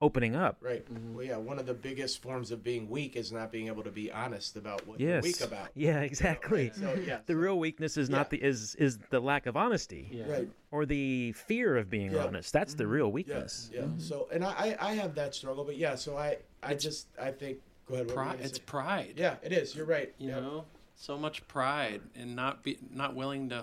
opening up. right well yeah one of the biggest forms of being weak is not being able to be honest about what Yes. you're weak about Yeah, exactly. so yeah The so- real weakness is not the is is the lack of honesty Yeah. right or the fear of being Yeah. honest. That's the mm-hmm. real yeah weakness. yeah mm-hmm. so and I, I i have that struggle but yeah so i i just i think go ahead what Pride. It's say? pride. yeah it is you're right You yeah. know, so much pride and not be not willing to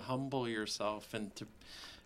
humble yourself and to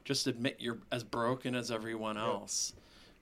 just admit you're as broken as everyone else.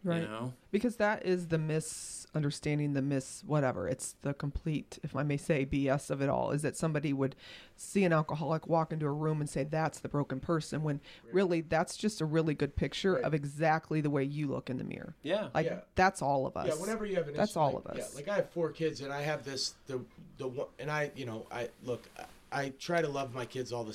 Right. You know. Because that is the misunderstanding, the miss whatever. It's the complete, if I may say, BS of it all. Is that somebody would see an alcoholic walk into a room and say that's the broken person, when really that's just a really good picture Right. of exactly the way you look in the mirror. Yeah. Like Yeah. that's all of us. Yeah, whenever you have an issue, That's issue, all like- of Yeah, like I have four kids, and I have this the the one, and I you know I look. I- try to love my kids all the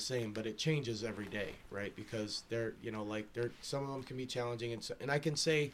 same, but it changes every day, right? Because they're, you know, like they're some of them can be challenging, and so, and I can say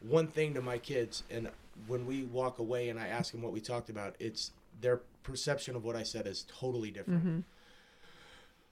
one thing to my kids, and when we walk away and I ask them what we talked about, it's their perception of what I said is totally different. Mm-hmm.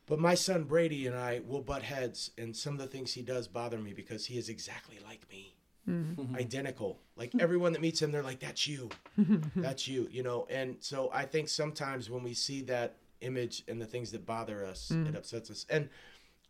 But my son Brady and I will butt heads, and some of the things he does bother me because he is exactly like me mm-hmm. identical. Like everyone that meets him, they're like, "That's you, that's you," you know. And so I think sometimes when we see that image and the things that bother us, it mm. upsets us. And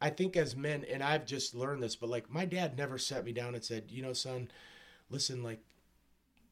I think as men, and I've just learned this, but like my dad never sat me down and said, "You know, son, listen, like,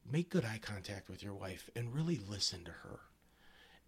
make good eye contact with your wife and really listen to her,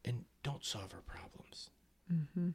and don't solve her problems." Mm-hmm.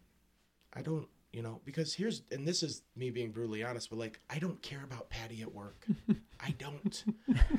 I don't, you know, because here's, and this is me being brutally honest, but like, I don't care about Patty at work. I don't.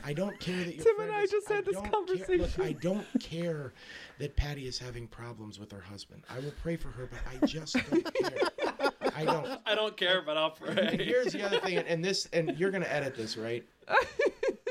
I don't care that your Tim and I is- just had this don't care- look, conversation. I don't care that Patty is having problems with her husband. I will pray for her, but I just don't care. I don't. I don't care, but I'll And pray. here's the other thing, and this, and you're gonna edit this, right?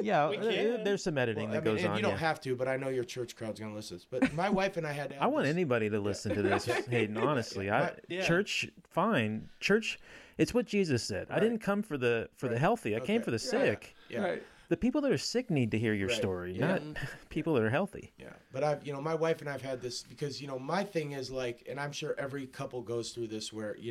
Yeah, We uh, there's some editing Well, I that mean, goes and on. you don't yeah. have to, but I know your church crowd's gonna listen. But my wife and I had to. I want this- anybody to listen to this, Hayden. Honestly, I, Yeah. church, fine. Church, it's what Jesus said. I didn't come for the for the healthy. I came for the Yeah, yeah. sick. Yeah. The people that are sick need to hear your Right. story, Yeah. not people that are healthy. Yeah, but I've you know my wife and I've had this because you know my thing is like, and I'm sure every couple goes through this where you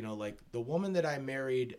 know like the woman that I married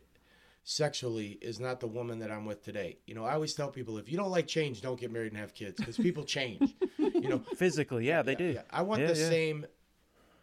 sexually is not the woman that I'm with today. You know, I always tell people if you don't like change, don't get married and have kids because people change. you know, Physically, yeah, they do. yeah. I want Yeah, the yeah. same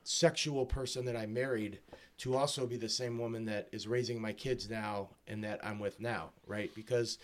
sexual person that I married to also be the same woman that is raising my kids now and that I'm with now, right? Because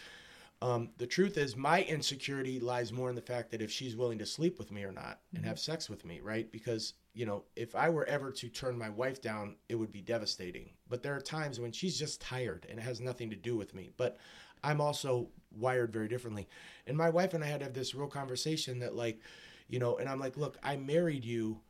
um, the truth is, my insecurity lies more in the fact that if she's willing to sleep with me or not and have sex with me, right? Because, you know, if I were ever to turn my wife down, it would be devastating. But there are times when she's just tired and it has nothing to do with me. But I'm also wired very differently. And my wife and I had to have this real conversation that, like, you know, and I'm like, look, I married you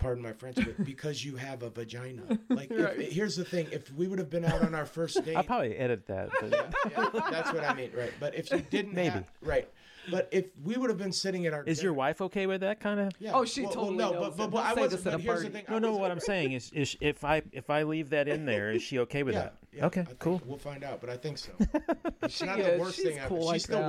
pardon my French, but because you have a vagina. Like, if, Right. here's the thing: if we would have been out on our first date, I'll probably edit that. But yeah, that's what I mean, right? But if you didn't, Maybe. have- right? But if we would have been sitting at our, is your wife okay with that kind of? Yeah. Oh, she well, totally well, no, knows but, but, but I was. this But a here's the thing: No, no. What I'm saying is, is if I if I leave that in there, is she okay with Yeah, that? Yeah, okay, I think- cool. We'll find out, but I think so. It's She not is. the worst She's thing ever. cool She's still that.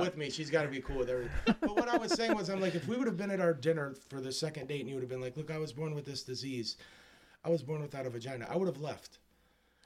with me. She's got to be cool with everything. But what I was saying was, I'm like, if we would have been at our dinner for the second date and you would have been like, look, I was born with this disease. I was born without a vagina. I would have left.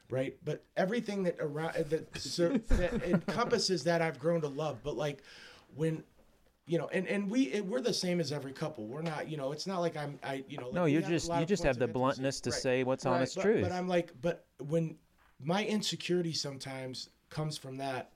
Right, but everything that around uh, that, sur- that encompasses that I've grown to love. But like when you know, and and we it, we're the same as every couple. We're not, you know, it's not like I'm, I, you know. Like No, you just you just have the bluntness to Right. say what's Right. honest But, truth. but I'm like, but when my insecurity sometimes comes from that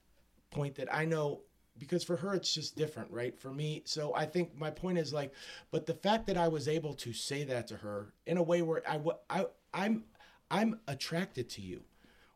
point that I know because for her it's just different, right? For me, so I think my point is like, but the fact that I was able to say that to her in a way where I, wa- I I'm I'm attracted to you.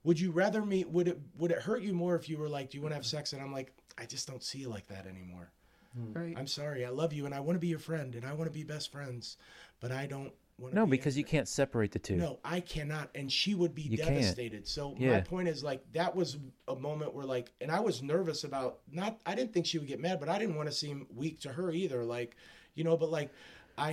Would you rather me? Would it would it hurt you more if you were like, do you want to have sex? And I'm like, I just don't see you like that anymore. Hmm. Right. I'm sorry. I love you and I want to be your friend and I want to be best friends, but I don't want to. no, be because you can't separate the two. No, I cannot, and she would be You can't. devastated. So my point is like that was a moment where like, and I was nervous about not. I didn't think she would get mad, but I didn't want to seem weak to her either. Like, you know, but like, I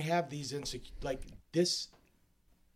have these insecure like this.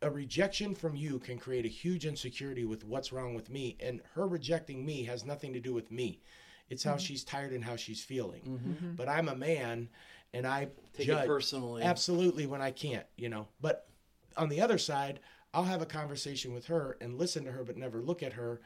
A rejection from you can create a huge insecurity with what's wrong with me, and her rejecting me has nothing to do with me. It's how mm-hmm. she's tired and how she's feeling. Mm-hmm. But I'm a man, and I Take judge it personally. absolutely when I can't, you know. But on the other side, I'll have a conversation with her and listen to her, but never look at her,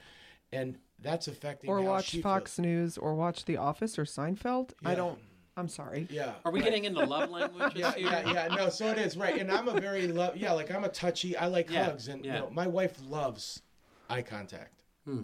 and that's affecting. Or how watch she Fox feels. News or watch The Office or Seinfeld. I don't. I'm sorry. Yeah. Are we getting into love languages Yeah, here? yeah, yeah. No, so it is right, and I'm a very love. Yeah, like I'm a touchy. I like Yeah, hugs, and yeah. you know, my wife loves eye contact, hmm.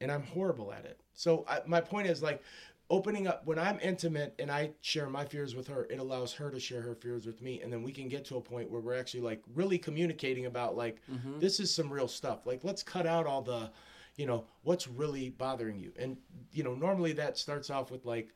and I'm horrible at it. So I, my point is like opening up when I'm intimate and I share my fears with her. It allows her to share her fears with me, and then we can get to a point where we're actually like really communicating about like mm-hmm. this is some real stuff. Like let's cut out all the, you know, what's really bothering you, and you know, normally that starts off with like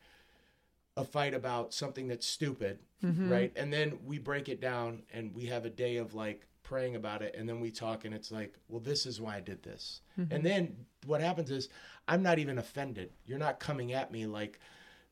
a fight about something that's stupid, mm-hmm. right? And then we break it down and we have a day of like praying about it and then we talk and it's like, well, this is why I did this. Mm-hmm. And then what happens is I'm not even offended. You're not coming at me like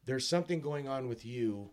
there's something going on with you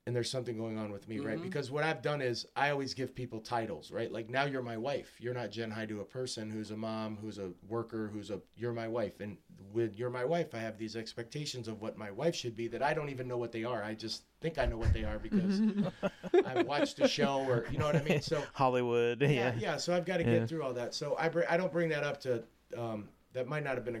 and there's something going on with me, right? Because what I've done is I always give people titles, right? Like now you're my wife. You're not Jen Haidu, a person who's a mom, who's a worker, who's a you're my wife. And with you're my wife, I have these expectations of what my wife should be that I don't even know what they are. I just think I know what they are because I've watched a show or you know what I mean. So Hollywood. Yeah. yeah, yeah. So I've got to get Yeah. through all that. So I br- I don't bring that up to. Um, that might not have been a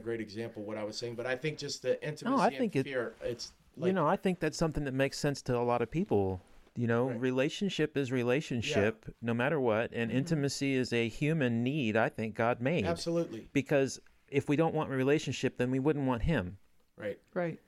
great example what I was saying, but I think just the intimacy I and think it- fear. It's like you know, I think that's something that makes sense to a lot of people. You know, Right. relationship is relationship, no matter what, and mm-hmm. intimacy is a human need. I think God made absolutely because if we don't want a relationship, then we wouldn't want Him. right. Right.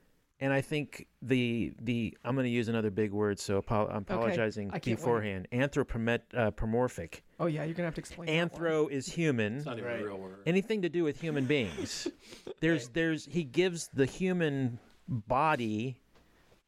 And I think the the I'm going to use another big word, so apo- I'm apologizing I can't beforehand. Anthropomorphic. Uh, oh yeah, you're gonna have to explain. that one. Anthro is human. It's not even Right. a real word. anything to do with human beings. There's there's he gives the human body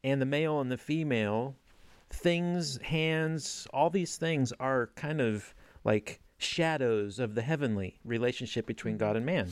and the male and the female things, hands, all these things are kind of like shadows of the heavenly relationship between God and man.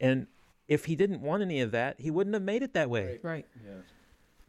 And if he didn't want any of that, he wouldn't have made it that way. Right. Right.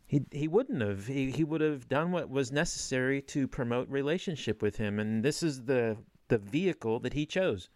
He he wouldn't have. He he would have done what was necessary to promote relationship with him, and this is the the vehicle that he chose.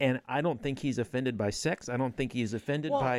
And I don't think he's offended by sex. I don't think he's offended Well, by.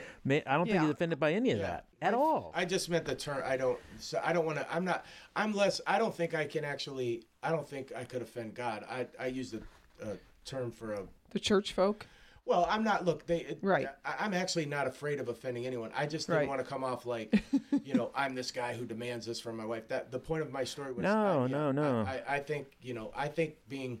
it- I don't think he's offended by any of Yeah. that at I- all. I just meant the term. I don't. So I don't want to. I'm not. I'm less. I don't think I can actually. I don't think I could offend God. I I use the uh, term for a. The church folk. Well, I'm not. Look, they. It, Right. I, I'm actually not afraid of offending anyone. I just didn't Right. want to come off like, you know, I'm this guy who demands this from my wife. That the point of my story was. No, not- yeah, no, no. I, I, I think you know. I think being,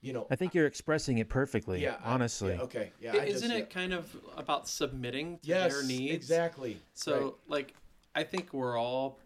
you know. I think you're expressing it perfectly. yeah. I- honestly. yeah, okay. Yeah. I- I just, Isn't yeah. it kind of about submitting to Yes. their needs? Exactly. So, Right. like, I think we're all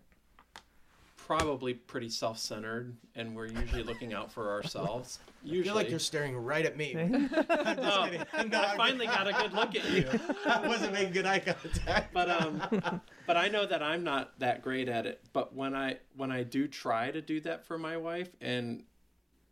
probably pretty self-centered, and we're usually looking out for ourselves. I Usually, feel like you're staring right at me. I'm just Oh, kidding. No, I finally got a good look at you. I wasn't making good eye contact. but um but i know that i'm not that great at it but when i when i do try to do that for my wife and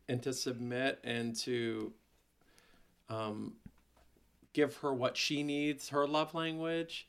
and to submit and to um give her what she needs her love language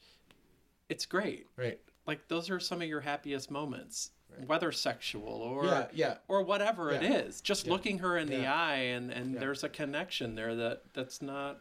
it's great right. like those are some of your happiest moments whether sexual or Yeah. Yeah. or whatever it Yeah. is just looking her in the eye and and Yeah. there's a connection there that that's not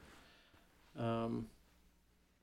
um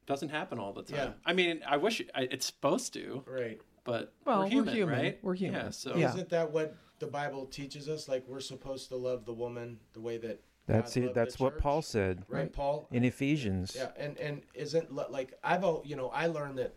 doesn't happen all the time Yeah. i mean i wish it, it's supposed to Right. but Well, we're we're human, human. right We're human. yeah so Yeah. Isn't that what the Bible teaches us? Like we're supposed to love the woman the way that That's God it. That's what church? Paul said Right, Paul. in Ephesians. Yeah, and and isn't like I've al- you know I learned that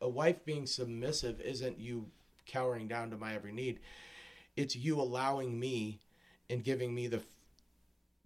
a wife being submissive isn't you cowering down to my every need. It's you allowing me and giving me the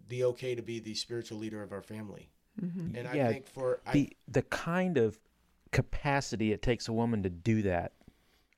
the okay to be the spiritual leader of our family. Mm-hmm. And I Yeah, think for I, the the kind of capacity it takes a woman to do that,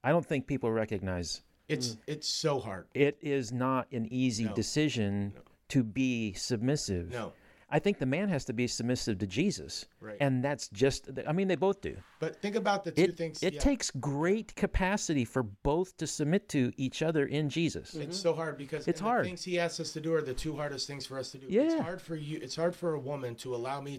I don't think people recognize. it's mm. it's so hard. It is not an easy No. decision to be submissive. No. I think the man has to be submissive to Jesus, Right. and that's just. I mean, they both do. But think about the two It things. it yeah. takes great capacity for both to submit to each other in Jesus. It's so hard because It's hard. things he asks us to do are the two hardest things for us to do. Yeah. It's hard for you. It's hard for a woman to allow me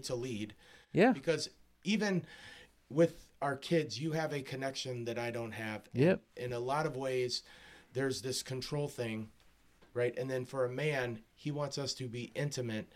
to lead Yeah, because even with our kids, you have a connection that I don't have. And Yep. In a lot of ways, there's this control thing, right? And then for a man, he wants us to be intimate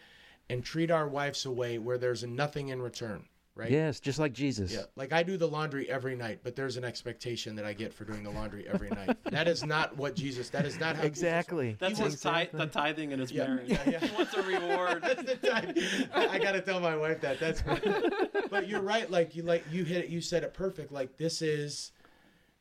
and treat our wives away where there's nothing in return, right? yes, just like Jesus. Yeah, like I do the laundry every night, but there's an expectation that I get for doing the laundry every night. That is not what Jesus. That is not how Jesus- Exactly. that's He his wants- ti- the tithing in his Yeah, marriage yeah, yeah. he wants a reward I, I gotta tell my wife that. That's but you're right. Like you like you hit it. You said it perfect. Like this is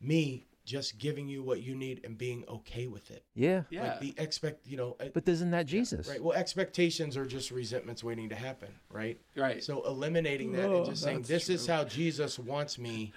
me just giving you what you need and being okay with it. Yeah. yeah Like the expect. You know. But isn't that Jesus? Right. Well, expectations are just resentments waiting to happen. Right. right So eliminating that Oh, and just saying this is how Jesus wants me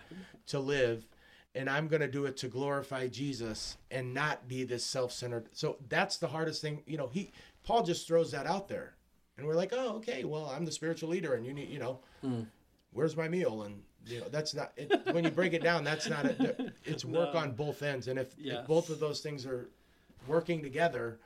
to live. And I'm going to do it to glorify Jesus and not be this self-centered. So that's the hardest thing. You know, he Paul just throws that out there, and we're like, oh, okay, well, I'm the spiritual leader, and you need, you know, hmm. where's my meal? And you know, that's not it, when you break it down. That's not it. It's work No. on both ends, and if, Yes. if both of those things are working together,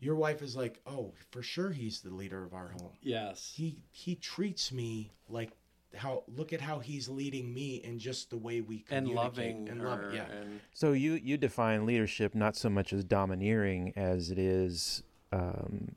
your wife is like, oh, for sure, he's the leader of our home yes he he treats me like how look at how he's leading me in just the way we and loving and her love yeah and So you you define leadership not so much as domineering as it is um,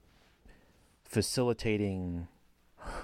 facilitating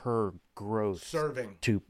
her growth serving to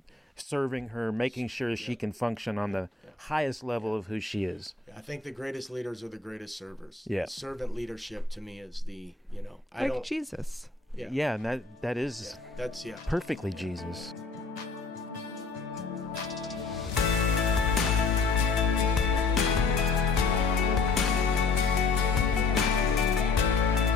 serving her, making sure she can function on the highest level of who she is. i think the greatest leaders are the greatest servers Yeah. servant leadership to me is the you know i Like don't Jesus. yeah, Yeah, and that that is that's yeah perfectly Jesus.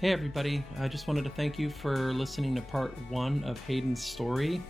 Hey, everybody. I just wanted to thank you for listening to part one of Hayden's story.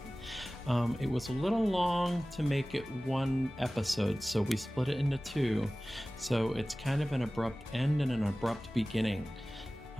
Um, it was a little long to make it one episode, so we split it into two. So it's kind of an abrupt end and an abrupt beginning.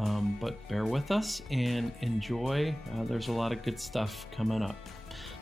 Um, but bear with us and enjoy. Uh, there's a lot of good stuff coming up.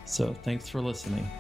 So thanks for listening.